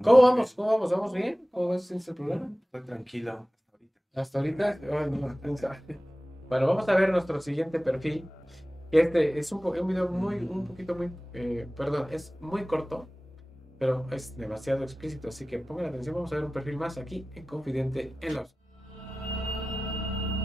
¿Cómo vamos? ¿Cómo vamos? ¿Vamos bien? ¿Cómo ves este problema? Estoy tranquilo Hasta ahorita. ay, no. Bueno, vamos a ver nuestro siguiente perfil. Este es un, video muy, un poquito muy, eh, perdón, es muy corto, pero es demasiado explícito, así que pongan atención, vamos a ver un perfil más aquí en Confidente en Oscuridad.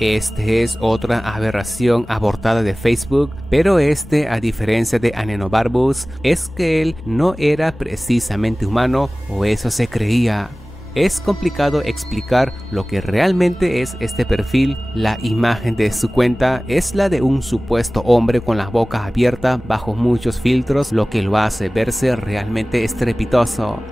Este es otra aberración abortada de Facebook, pero este, a diferencia de Anenobarbus, es que él no era precisamente humano, o eso se creía. Es complicado explicar lo que realmente es este perfil. La imagen de su cuenta es la de un supuesto hombre con la boca abierta bajo muchos filtros, lo que lo hace verse realmente estrepitoso.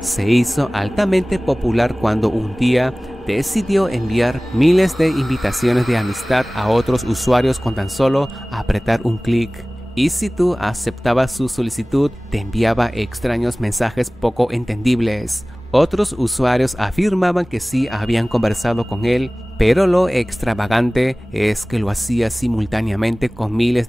Se hizo altamente popular cuando un día decidió enviar miles de invitaciones de amistad a otros usuarios con tan solo apretar un clic. Y si tú aceptabas su solicitud, te enviaba extraños mensajes poco entendibles. Otros usuarios afirmaban que sí habían conversado con él, pero lo extravagante es que lo hacía simultáneamente con miles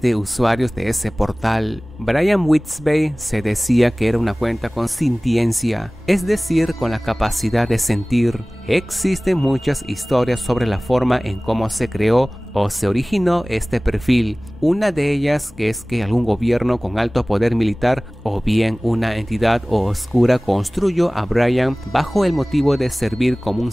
de usuarios de ese portal. Brian Whitsbay se decía que era una cuenta con sintiencia, es decir, con la capacidad de sentir. Existen muchas historias sobre la forma en cómo se creó o se originó este perfil. Una de ellas es que algún gobierno con alto poder militar o bien una entidad oscura construyó a Brian bajo el motivo de servir como un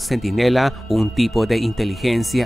centinela, un tipo de inteligencia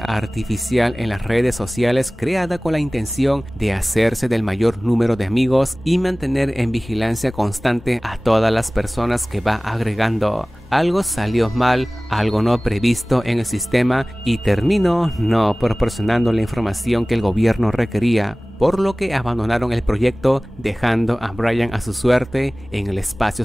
artificial en las redes sociales creada con la intención de hacerse del mayor número de amigos y mantener en vigilancia constante a todas las personas que va agregando. Algo salió mal, algo no previsto en el sistema y terminó no proporcionando la información que el gobierno requería, por lo que abandonaron el proyecto dejando a Brian a su suerte en el espacio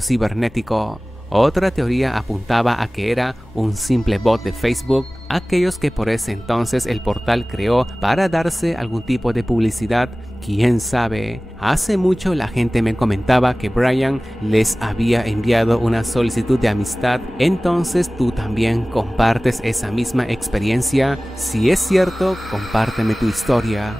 cibernético. Otra teoría apuntaba a que era un simple bot de Facebook, aquellos que por ese entonces el portal creó para darse algún tipo de publicidad, quién sabe. Hace mucho la gente me comentaba que Brian les había enviado una solicitud de amistad, entonces tú también compartes esa misma experiencia. Si es cierto, compárteme tu historia.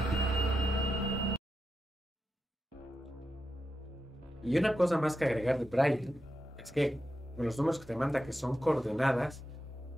Y una cosa más que agregar de Brian es que los números que te manda que son coordenadas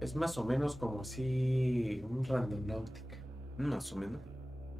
es más o menos como si un randomnautica. Más o menos.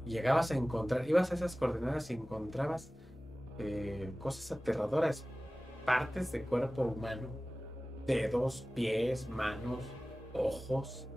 Llegabas a encontrar, ibas a esas coordenadas y encontrabas eh, cosas aterradoras. partes de cuerpo humano, dedos, pies, manos, ojos.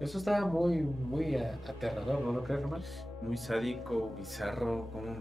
Eso estaba muy, muy aterrador, ¿no lo crees, Román? Muy sádico, bizarro, como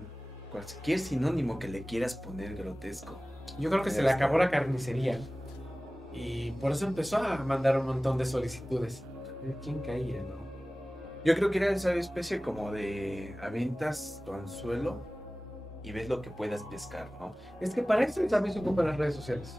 cualquier sinónimo que le quieras poner grotesco. Yo creo que se le acabó la carnicería y por eso empezó a mandar un montón de solicitudes. ¿Quién caía, no? Yo creo que era esa especie como de aventas tu anzuelo y ves lo que puedas pescar, ¿no? Es que para eso también se ocupan las redes sociales.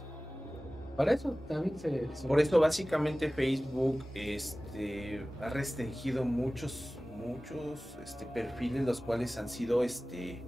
Para eso también se... se- Por eso básicamente Facebook este, ha restringido muchos, muchos este, perfiles los cuales han sido este,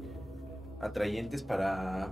atrayentes para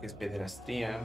que es pederastía,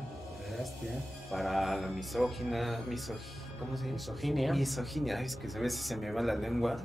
Hostia. Para la misógina, misog- ¿cómo se llama? Misoginia. Misoginia, es que a veces se me va la lengua.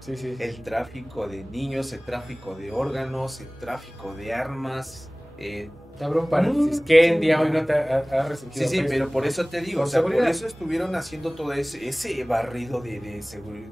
Sí, sí. El tráfico de niños, el tráfico de órganos, el tráfico de armas. eh, Te abro un paréntesis. Mm, ¿Qué sí. en día hoy no te ha, ha restringido Sí, sí, pero por eso te digo, o sea, por eso estuvieron haciendo todo ese, ese barrido de, de,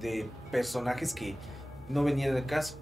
de personajes que no venían del caso.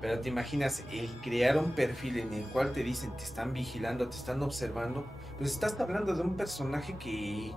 Pero te imaginas, el crear un perfil en el cual te dicen, te están vigilando, te están observando, pues estás hablando de un personaje que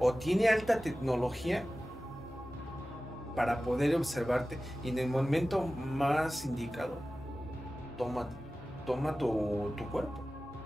o tiene alta tecnología para poder observarte y en el momento más indicado, toma, toma tu, tu cuerpo.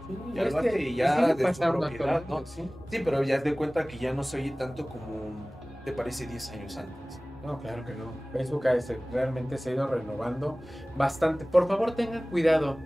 Sí, Ya es que ya de su propiedad, ¿no? sí. Sí, pero ya te cuenta que ya no se oye tanto como te parece 10 años antes. No, claro que no. Facebook realmente se ha ido renovando bastante. Por favor, tengan cuidado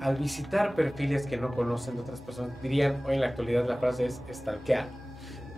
al visitar perfiles que no conocen de otras personas. Dirían, hoy en la actualidad la frase es stalkear.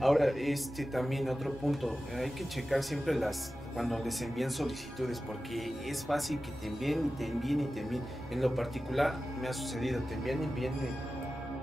Ahora, este también otro punto, hay que checar siempre las cuando les envían solicitudes porque es fácil que te envíen y te envíen y te envíen. En lo particular me ha sucedido, te envían y envían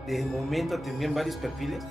de, de momento te envían varios perfiles.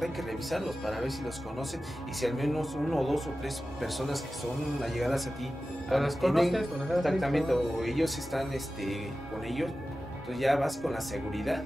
Hay que revisarlos para ver si los conocen y si al menos uno o dos o tres personas que son allegadas a ti ¿O las conoces? ¿O las has Exactamente, o ellos están este, con ellos, entonces ya vas con la seguridad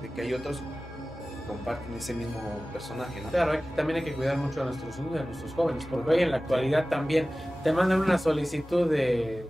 de que hay otros que comparten ese mismo personaje, ¿no? Claro, hay que- también hay que cuidar mucho a nuestros niños, a nuestros jóvenes, porque hoy en la actualidad también te mandan una solicitud de,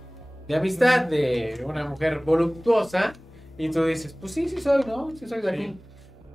de amistad de una mujer voluptuosa y tú dices, pues sí, sí soy, ¿no? Sí soy de Sí. aquí.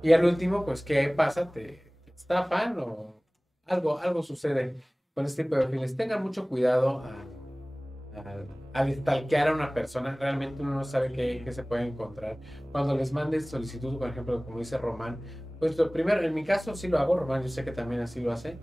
Y al último, pues, ¿qué pasa? ¿Te estafan o algo, algo sucede con este tipo de perfiles? Tengan mucho cuidado a- al stalkear a una persona. Realmente uno no sabe qué, qué se puede encontrar. Cuando les mandes solicitud, por ejemplo, como dice Román, pues lo primero, en mi caso sí lo hago, Román, yo sé que también así lo hace.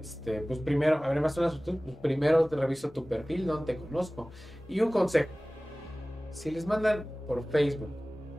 Este, pues primero, a ver, más una solicitud, pues primero te reviso tu perfil, donde te conozco. Y un consejo, si les mandan por Facebook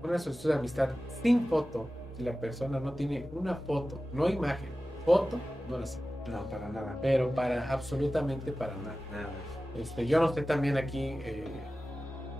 una solicitud de amistad sin foto, si la persona no tiene una foto, no imagen, foto, no la sé. No, para nada. Pero para, absolutamente para nada. nada. Este, yo no sé también aquí, eh,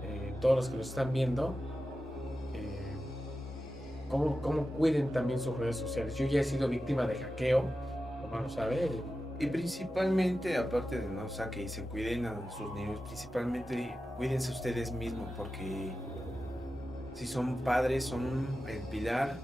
eh, todos los que nos están viendo, eh, cómo, cómo cuiden también sus redes sociales. Yo ya he sido víctima de hackeo, como lo sabe. Y principalmente, aparte de no, o sea, que se cuiden a sus niños, principalmente cuídense ustedes mismos, porque si son padres, son el pilar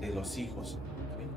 de los hijos.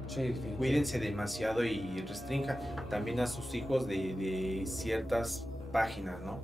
¿sí? Sí. Cuídense demasiado y restrinjan también a sus hijos de, de ciertas páginas, ¿no?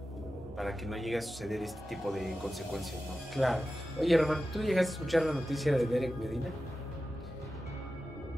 Para que no llegue a suceder este tipo de consecuencias, ¿no? Claro. Oye, Román, ¿tú llegaste a escuchar la noticia de Derek Medina?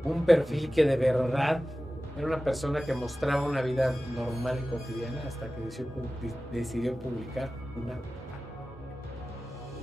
Un perfil que de verdad era una persona que mostraba una vida normal y cotidiana hasta que decidió, pu- decidió publicar una.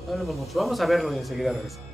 No hablemos mucho, vamos a verlo y enseguida regresamos.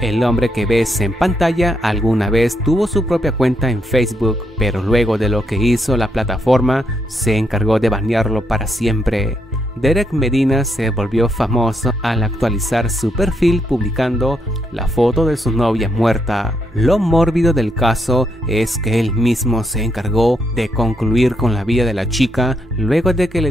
El hombre que ves en pantalla alguna vez tuvo su propia cuenta en Facebook, pero luego de lo que hizo la plataforma se encargó de banearlo para siempre. Derek Medina se volvió famoso al actualizar su perfil publicando la foto de su novia muerta. Lo mórbido del caso es que él mismo se encargó de concluir con la vida de la chica luego de que le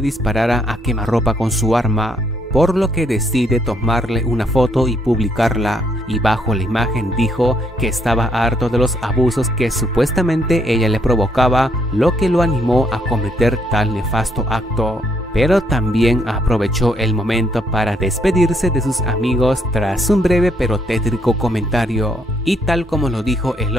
disparara a quemarropa con su arma por lo que decide tomarle una foto y publicarla, y bajo la imagen dijo que estaba harto de los abusos que supuestamente ella le provocaba, lo que lo animó a cometer tal nefasto acto. Pero también aprovechó el momento para despedirse de sus amigos tras un breve pero tétrico comentario. Y tal como lo dijo el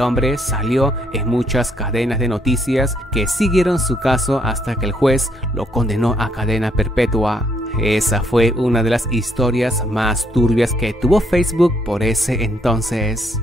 hombre, salió en muchas cadenas de noticias que siguieron su caso hasta que el juez lo condenó a cadena perpetua. Esa fue una de las historias más turbias que tuvo Facebook por ese entonces.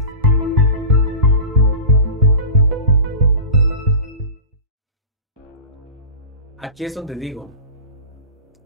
Aquí es donde digo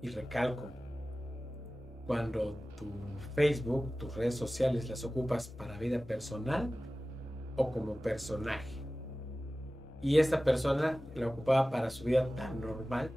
y recalco, cuando tu Facebook, tus redes sociales las ocupas para vida personal o como personaje. Y esta persona la ocupaba para su vida tan normal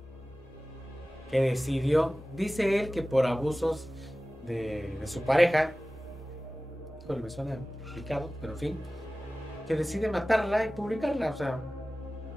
que decidió, dice él que por abusos de, su pareja, bueno, me suena complicado, pero en fin, que decide matarla y publicarla. O sea,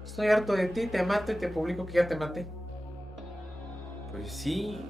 estoy harto de ti, te mato y te publico que ya te maté. Pues sí,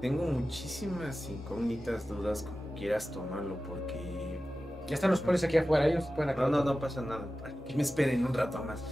tengo muchísimas incógnitas, dudas, como quieras tomarlo, porque... Ya están los polis aquí afuera, ellos pueden No, no, no pasa nada. Que me esperen un rato más.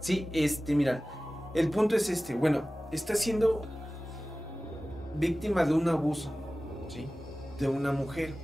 Sí, este, mira, el punto es este, bueno, está siendo víctima de un abuso, ¿sí? De una mujer.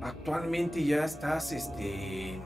Actualmente ya estás, este,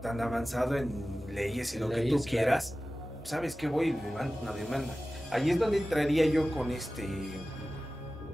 tan avanzado en leyes y lo que tú quieras. ¿Sabes qué? Voy y levanto una demanda. Ahí es donde entraría yo con este,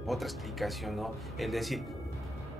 otra explicación, ¿no? El decir,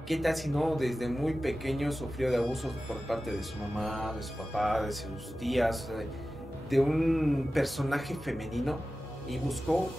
¿Qué tal si no desde muy pequeño sufrió de abusos por parte de su mamá, de su papá, de sus tías, de un personaje femenino y buscó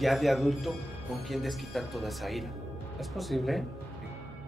ya de adulto con quien desquitar toda esa ira? ¿Es posible?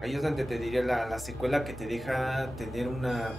Ahí es donde te diría la, la secuela que te deja tener una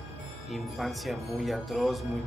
infancia muy atroz, muy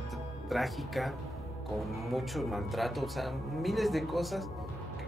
trágica, con mucho maltrato, o sea, miles de cosas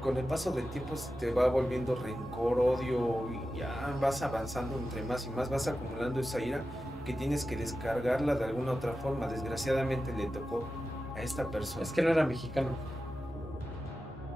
con el paso del tiempo te va volviendo rencor, odio, y ya vas avanzando entre más y más, vas acumulando esa ira que tienes que descargarla de alguna otra forma. Desgraciadamente le tocó a esta persona. Es que no era mexicano.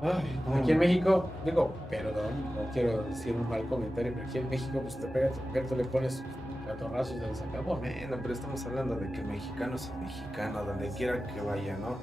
Aquí en México, digo, perdón, no quiero decir un mal comentario, pero aquí en México, pues te pegas, tú le pones catorrazos y se acabó. Bueno, pero estamos hablando de que mexicano es el mexicano, donde quiera que vaya, ¿no?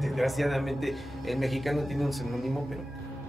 desgraciadamente, el mexicano tiene un sinónimo, pero.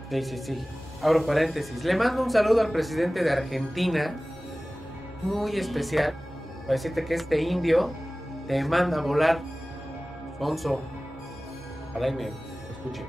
Sí, sí, sí. Abro paréntesis. Le mando un saludo al presidente de Argentina, muy especial, para decirte que este indio te manda a volar. Alfonso, ojalá y me escuche.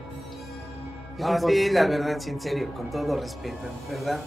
Ah, sí, la verdad, sí, en serio, con todo respeto, ¿verdad?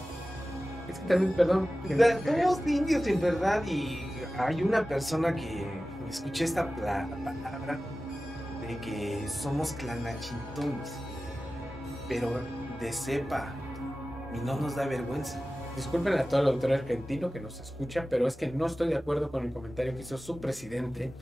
Es que también, perdón. Todos indios, en verdad, y hay una persona que escuché esta palabra de que somos clanachintones, pero de cepa, y no nos da vergüenza. Disculpen a todo el autor argentino que nos escucha, pero es que no estoy de acuerdo con el comentario que hizo su presidente.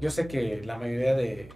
Yo sé que la mayoría de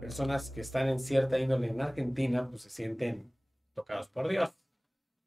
personas que están en cierta índole en Argentina, pues se sienten tocados por Dios.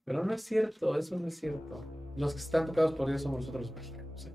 Pero no es cierto, eso no es cierto. Los que están tocados por Dios somos nosotros los mexicanos. ¿eh?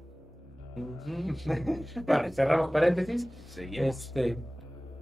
bueno, cerramos paréntesis. Este,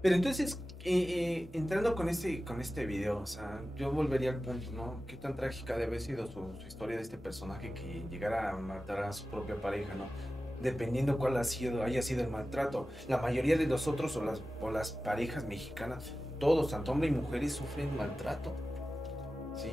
Pero entonces, eh, eh, entrando con este, con este video, o sea, yo volvería al punto, ¿no? Qué tan trágica debe haber sido su, su, historia de este personaje que llegara a matar a su propia pareja, ¿no? Dependiendo cuál ha sido, haya sido el maltrato. La mayoría de nosotros o las, o las parejas mexicanas, todos, tanto hombres y mujeres, sufren maltrato. ¿Sí?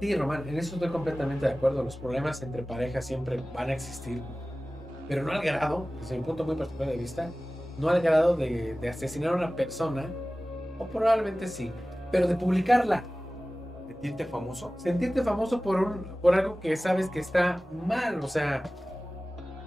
Sí, Román, en eso estoy completamente de acuerdo. Los problemas entre parejas siempre van a existir, pero no al grado, desde mi punto muy particular de vista, no al grado de, de asesinar a una persona, o probablemente sí, pero de publicarla. ¿Sentirte famoso? Sentirte famoso por, un, por algo que sabes que está mal, o sea,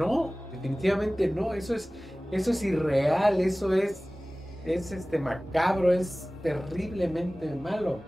no, definitivamente no, eso es, eso es irreal, eso es, es este macabro, es terriblemente malo.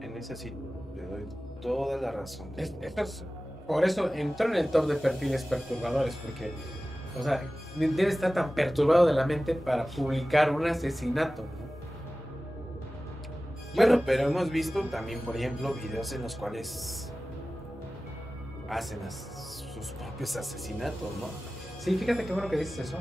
En ese sí, le doy toda la razón. por eso entró en el top de perfiles perturbadores, porque, o sea, debe estar tan perturbado de la mente para publicar un asesinato. Bueno, pero hemos visto también, por ejemplo, videos en los cuales hacen sus propios asesinatos, ¿no? Sí, fíjate qué bueno que dices eso.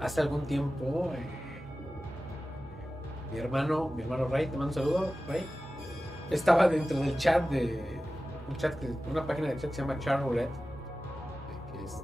Hace algún tiempo, eh, mi hermano, mi hermano Ray, te mando un saludo, Ray. Estaba dentro del chat de un chat, una página de chat que se llama Char Roulette. Que es,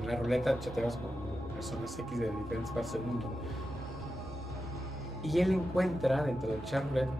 En la ruleta chateas con personas X de diferentes partes del mundo. Y él encuentra dentro del chat roulette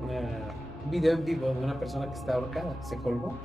un video en vivo de una persona que está ahorcada, se colgó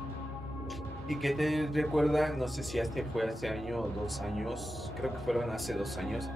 y que te recuerda, no sé si este fue hace año o dos años, creo que fueron hace dos años,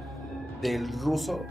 del ruso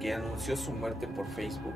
que anunció su muerte por Facebook,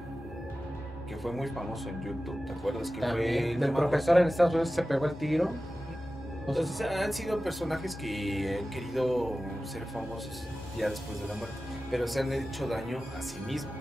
que fue muy famoso en YouTube, ¿te acuerdas? Que También, fue del profesor en Estados Unidos se pegó el tiro. Entonces han sido personajes que han querido ser famosos ya después de la muerte, pero se han hecho daño a sí mismos.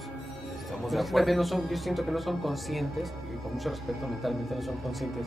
Estamos de acuerdo. no son, yo siento que no son conscientes, y con mucho respeto mentalmente no son conscientes,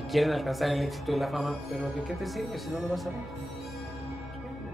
que quieren alcanzar el éxito y la fama, pero ¿de qué te sirve si no lo vas a ver?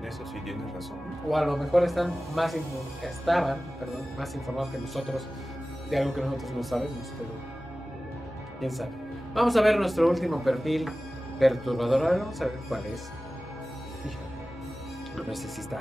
Eso sí tienes razón. O a lo mejor están más estaban, perdón, más informados que nosotros de algo que nosotros no sabemos, pero quién sabe. Vamos a ver nuestro último perfil perturbador. Ahora vamos a ver cuál es. Híjole. No sé si está.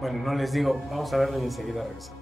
Bueno, no les digo, vamos a verlo y enseguida regresamos.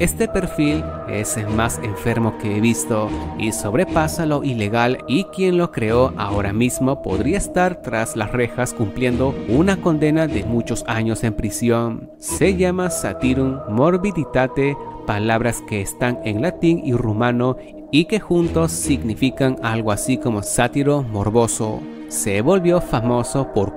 Este perfil es el más enfermo que he visto y sobrepasa lo ilegal y quien lo creó ahora mismo podría estar tras las rejas cumpliendo una condena de muchos años en prisión. Se llama Satirum Morbiditate, palabras que están en latín y rumano y que juntos significan algo así como sátiro morboso. Se volvió famoso por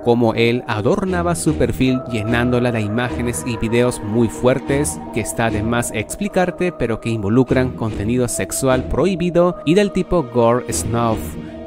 cómo él adornaba su perfil llenándola de imágenes y videos muy fuertes que está de más explicarte pero que involucran contenido sexual prohibido y del tipo gore snuff.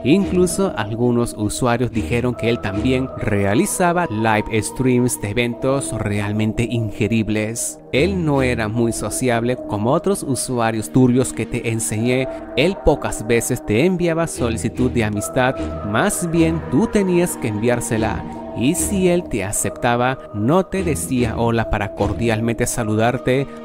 Incluso algunos usuarios dijeron que él también realizaba live streams de eventos realmente ingeribles. Él no era muy sociable como otros usuarios turbios que te enseñé. Él pocas veces te enviaba solicitud de amistad, más bien tú tenías que enviársela. Y si él te aceptaba, no te decía hola para cordialmente saludarte,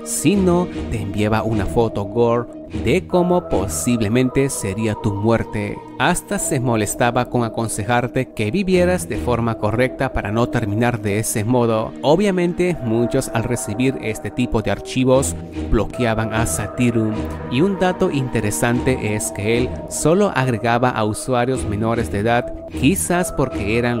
sino te enviaba una foto gore de cómo posiblemente sería tu muerte. Hasta se molestaba con aconsejarte que vivieras de forma correcta para no terminar de ese modo. Obviamente muchos al recibir este tipo de archivos bloqueaban a Satirum. Y un dato interesante es que él solo agregaba a usuarios menores de edad, quizás porque eran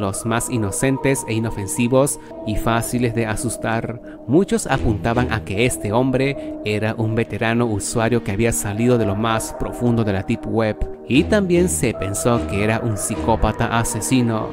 los más inocentes e inofensivos y fáciles de asustar. Muchos apuntaban a que este hombre era un veterano usuario que había salido de lo más profundo de la Deep Web y también se pensó que era un psicópata asesino.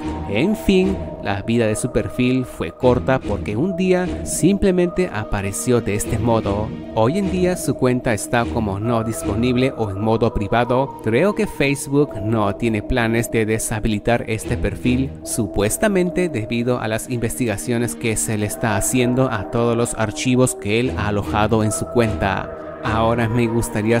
En fin, la vida de su perfil fue corta porque un día simplemente apareció de este modo. Hoy en día su cuenta está como no disponible o en modo privado. Creo que Facebook no tiene planes de deshabilitar este perfil, supuestamente debido a las investigaciones que se le está haciendo a todos los archivos que él ha alojado en su cuenta. Ahora me gustaría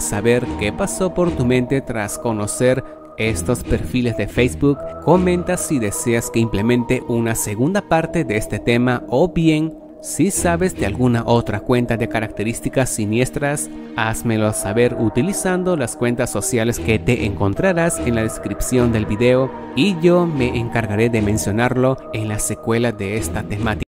saber qué pasó por tu mente tras conocer estos perfiles de Facebook. Comenta si deseas que implemente una segunda parte de este tema o bien si sabes de alguna otra cuenta de características siniestras, házmelo saber utilizando las cuentas sociales que te encontrarás en la descripción del video y yo me encargaré de mencionarlo en la secuela de esta temática.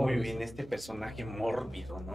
Muy ves? bien, este personaje mórbido, ¿no?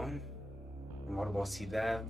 Morbosidad.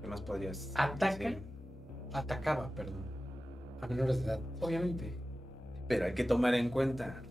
¿Qué más podrías ¿Ataca? decir? Atacaba, perdón. A menores de edad, obviamente. Pero hay que tomar en cuenta.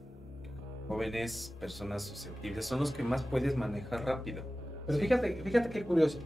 Jóvenes, personas susceptibles, son los que más puedes manejar rápido. Pero Sí. fíjate, fíjate qué curioso.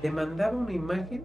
Te mandaba una imagen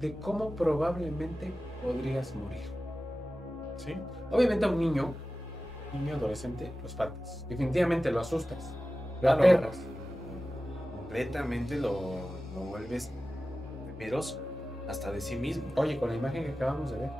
de cómo probablemente podrías morir. Sí. Obviamente a un niño, niño adolescente, lo espantas. Definitivamente lo asustas. Lo Claro. aterras. Completamente lo, lo vuelves temeroso, hasta de sí mismo. Oye, con la imagen que acabamos de ver.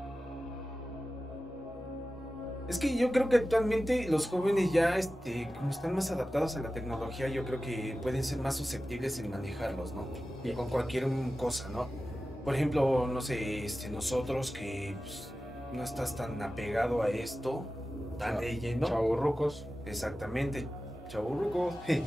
Es que yo creo que actualmente los jóvenes ya, este, como están más adaptados a la tecnología, yo creo que pueden ser más susceptibles en manejarlos, ¿no? Bien. Con cualquier cosa, ¿no? Por ejemplo, no sé, este, nosotros que pues, no estás tan apegado a esto, Chao- leyendo. Chavorrucos. Exactamente, chaburrucos.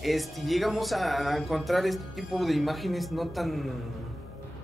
Este, llegamos a encontrar este tipo de imágenes no tan,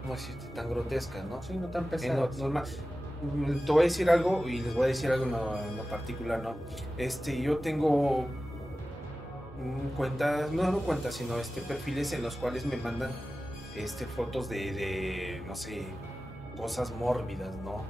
¿cómo decirte? Tan grotescas, ¿no? Sí, no tan pesados. normal. Mm, Te voy a decir algo y les voy a decir algo en lo, en lo particular, ¿no? Este, yo tengo mm, cuentas, no, no cuentas, sino este, perfiles en los cuales me mandan este, fotos de, de, no sé, cosas mórbidas, ¿no?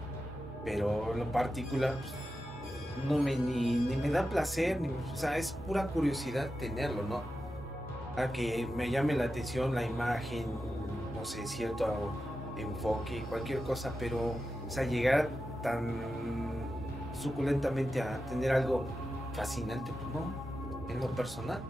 Pero en lo particular, pues, no me, ni, ni me da placer, ni, o sea, es pura curiosidad tenerlo, ¿no? A que me llame la atención la imagen, no sé, cierto enfoque, cualquier cosa, pero, o sea, llegar tan suculentamente a tener algo fascinante, pues no, en lo personal.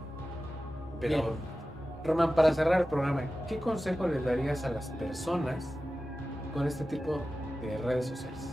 Pero Bien. Román, para cerrar el programa, ¿qué consejo les darías a las personas con este tipo de redes sociales?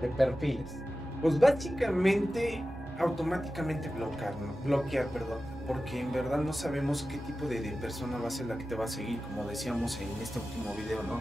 De perfiles. Pues básicamente automáticamente bloquear, ¿no? bloquear, perdón, porque en verdad no sabemos qué tipo de, de persona va a ser la que te va a seguir, como decíamos en este último video, ¿no?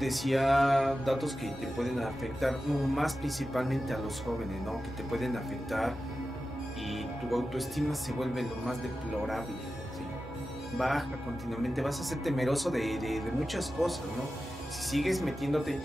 Decía datos que te pueden afectar, más principalmente a los jóvenes, ¿no? Que te pueden afectar y tu autoestima se vuelve lo más deplorable, ¿sí? Baja continuamente, vas a ser temeroso de, de- de muchas cosas, ¿no? Si sigues metiéndote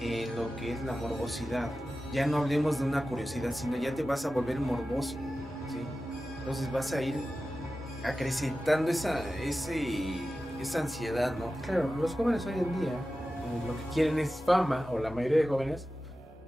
en lo que es la morbosidad, ya no hablemos de una curiosidad, sino ya te vas a volver morboso, ¿sí? Entonces vas a ir acrecentando esa, esa ansiedad, ¿no? Claro, los jóvenes hoy en día eh, lo que quieren es fama, o la mayoría de jóvenes,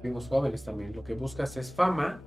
vimos jóvenes también, lo que buscas es fama,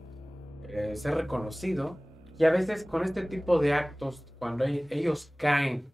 eh, ser reconocido, y a veces con este tipo de actos, cuando ellos caen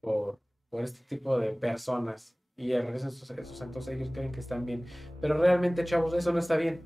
por, por este tipo de personas y realizan esos, esos actos, ellos creen que están bien. Pero realmente, chavos, eso no está bien.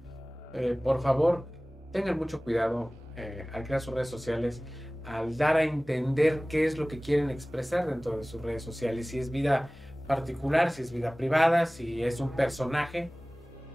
Eh, por favor, tengan mucho cuidado eh, al crear sus redes sociales, al dar a entender qué es lo que quieren expresar dentro de sus redes sociales, si es vida particular, si es vida privada, si es un personaje,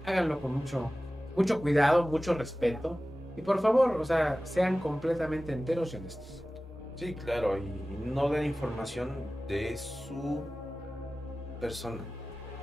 háganlo con mucho, mucho cuidado, mucho respeto. Y por favor, o sea, sean completamente enteros y honestos. Sí, claro, y no den información de su persona.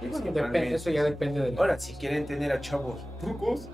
Y bueno, Principalmente. depende, eso ya depende de la- Ahora, si quieren tener a chavos trucos,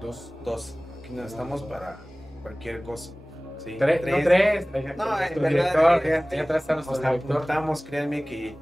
dos, dos, aquí no estamos para cualquier cosa. ¿sí? tres, no tres. No, nuestro en director, verdad, ya- atrás apuntamos, créanme que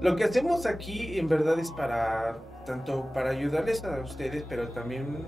lo que hacemos aquí en verdad es para tanto para ayudarles a ustedes, pero también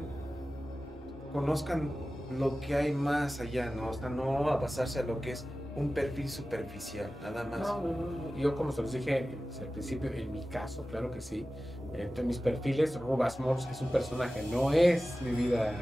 conozcan lo que hay más allá, ¿no? O sea, no a basarse a lo que es un perfil superficial, nada más. No, no, no, no. Yo, como se los dije al principio, en mi caso, claro que sí. Entre mis perfiles, Rubas Morse es un personaje, no es mi vida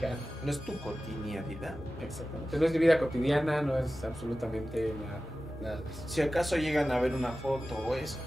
real. No es tu cotidianidad. Exactamente. No es mi vida cotidiana, no es absolutamente nada, nada. Si acaso llegan a ver una foto o eso,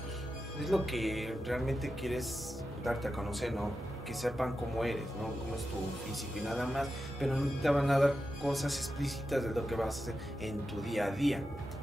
es lo que realmente quieres darte a conocer, ¿no? Que sepan cómo eres, ¿no? Cómo es tu físico y nada más, pero no te van a dar cosas explícitas de lo que vas a hacer en tu día a día.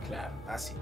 Claro. Así.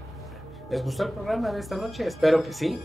¿Les gustó el programa de esta noche? Espero que sí.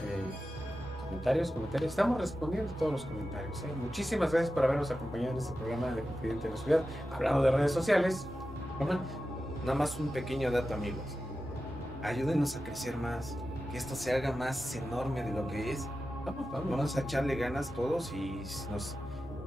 Eh, comentarios, comentarios. Estamos respondiendo todos los comentarios. ¿eh? Muchísimas gracias por habernos acompañado en este programa de Confidente de la Ciudad. Hablando de redes sociales. Román, Nada más un pequeño dato, amigos. Ayúdenos a crecer más, que esto se haga más enorme de lo que es. Vamos, vamos. Vamos a echarle ganas todos y nos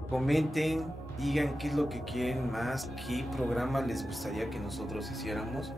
comenten, digan qué es lo que quieren más, qué programa les gustaría que nosotros hiciéramos.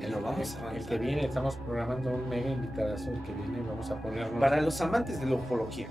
Y lo vamos a el, el que viene, estamos programando un mega invitadazo. El que viene, vamos a ponernos. Para los amantes de la ufología.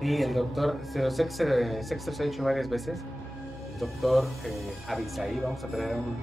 Sí, el doctor, se lo sé que se, he dicho varias veces. El doctor eh, Abisaí, vamos a traer un,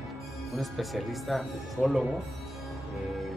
un especialista ufólogo. eh,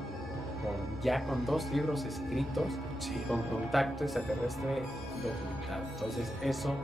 con, ya con dos libros escritos Sí. con contacto extraterrestre documentado. Entonces, eso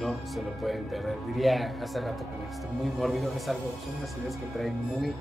no se lo pueden perder. Diría hace rato como está muy mórbido, es algo, son unas ideas que traen muy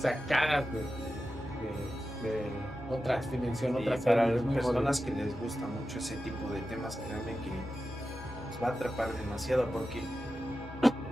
sacadas de, de, de otras dimensiones, otras para las personas que les gusta mucho ese tipo de temas, créanme que nos va a atrapar demasiado porque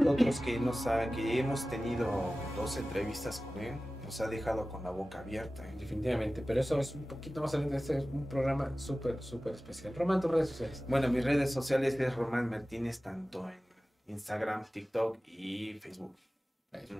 otros que no saben que hemos tenido dos entrevistas con él, nos ha dejado con la boca abierta. ¿eh? Definitivamente, pero eso es un poquito más adelante. Este es un programa súper, súper especial. Roman, tus redes sociales. Bueno, mis redes sociales es Román Martínez, tanto en Instagram, TikTok y Facebook.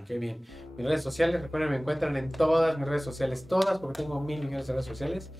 Qué bien. Mis redes sociales, recuerden, me encuentran en todas mis redes sociales, todas, porque tengo mil millones de redes sociales,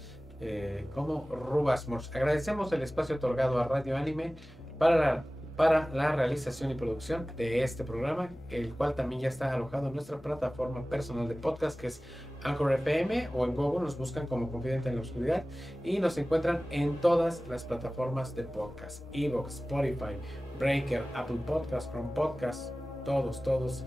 eh, como Rubas Morse. Agradecemos el espacio otorgado a Radio Anime para la, para la realización y producción de este programa, el cual también ya está alojado en nuestra plataforma personal de podcast, que es Anchor FM o en Google, nos buscan como Confidente en la Oscuridad y nos encuentran en todas las plataformas de podcast, Evox, Spotify, Breaker, Apple Podcast, Chrome Podcast, todos, todos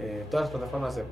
eh, todas las plataformas de,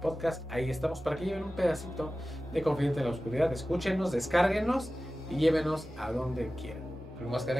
podcast. Ahí estamos para que lleven un pedacito de Confidente en la Oscuridad. Escúchenos, descárguenos y llévenos a donde quieran. ¿Algo más que?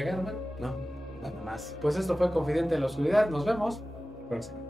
No, nada más. Pues esto fue Confidente en la Oscuridad. Nos vemos. próxima.